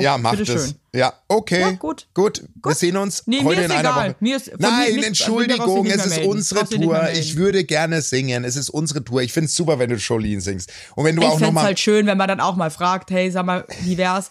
Ja, mach bitteschön. das. Ja, okay. Ja, gut. Gut. Wir sehen uns Nee, heute ist in einer egal. Woche. Mir ist- Nein, mir Entschuldigung, es ist unsere Tour. Ich würde gerne singen. Es ist unsere Tour. Ich finde es super, wenn du Jolene singst. Und wenn du Ich auch fände es nochmal. halt schön, wenn man dann auch mal fragt, hey, sag mal, wie wär's?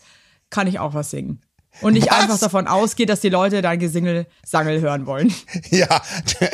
Kann ich auch was singen? Und nicht Was? einfach davon ausgeht, dass die Leute dein Gesingel Sangel hören wollen. ja,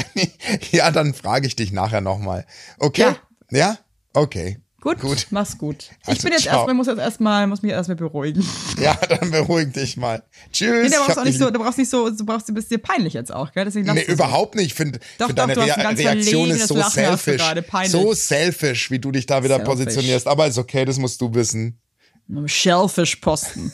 ja, dann frage ich dich nachher nochmal. Okay? Ja. Ja? Okay. Gut, Gut. mach's gut. Ich Also, bin jetzt ciao. erstmal, muss jetzt erstmal, muss mich erstmal beruhigen. Ja, dann beruhig dich mal. Tschüss. Nee, ich du brauchst auch nicht so, du brauchst nicht so, du brauchst ein bisschen peinlich jetzt auch, gell? Deswegen Nee, du so. überhaupt nicht. Ich finde find deine du Rea Reaktion ist so Lachen du selfish. So selfish, wie du dich da wieder Selfish. positionierst. Aber ist okay, das musst du wissen. Einem Shellfish-Posten.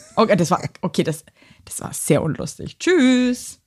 Okay, das war, okay, das, das war sehr unlustig. Tschüss.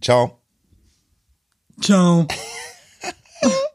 Ciao. Ciao.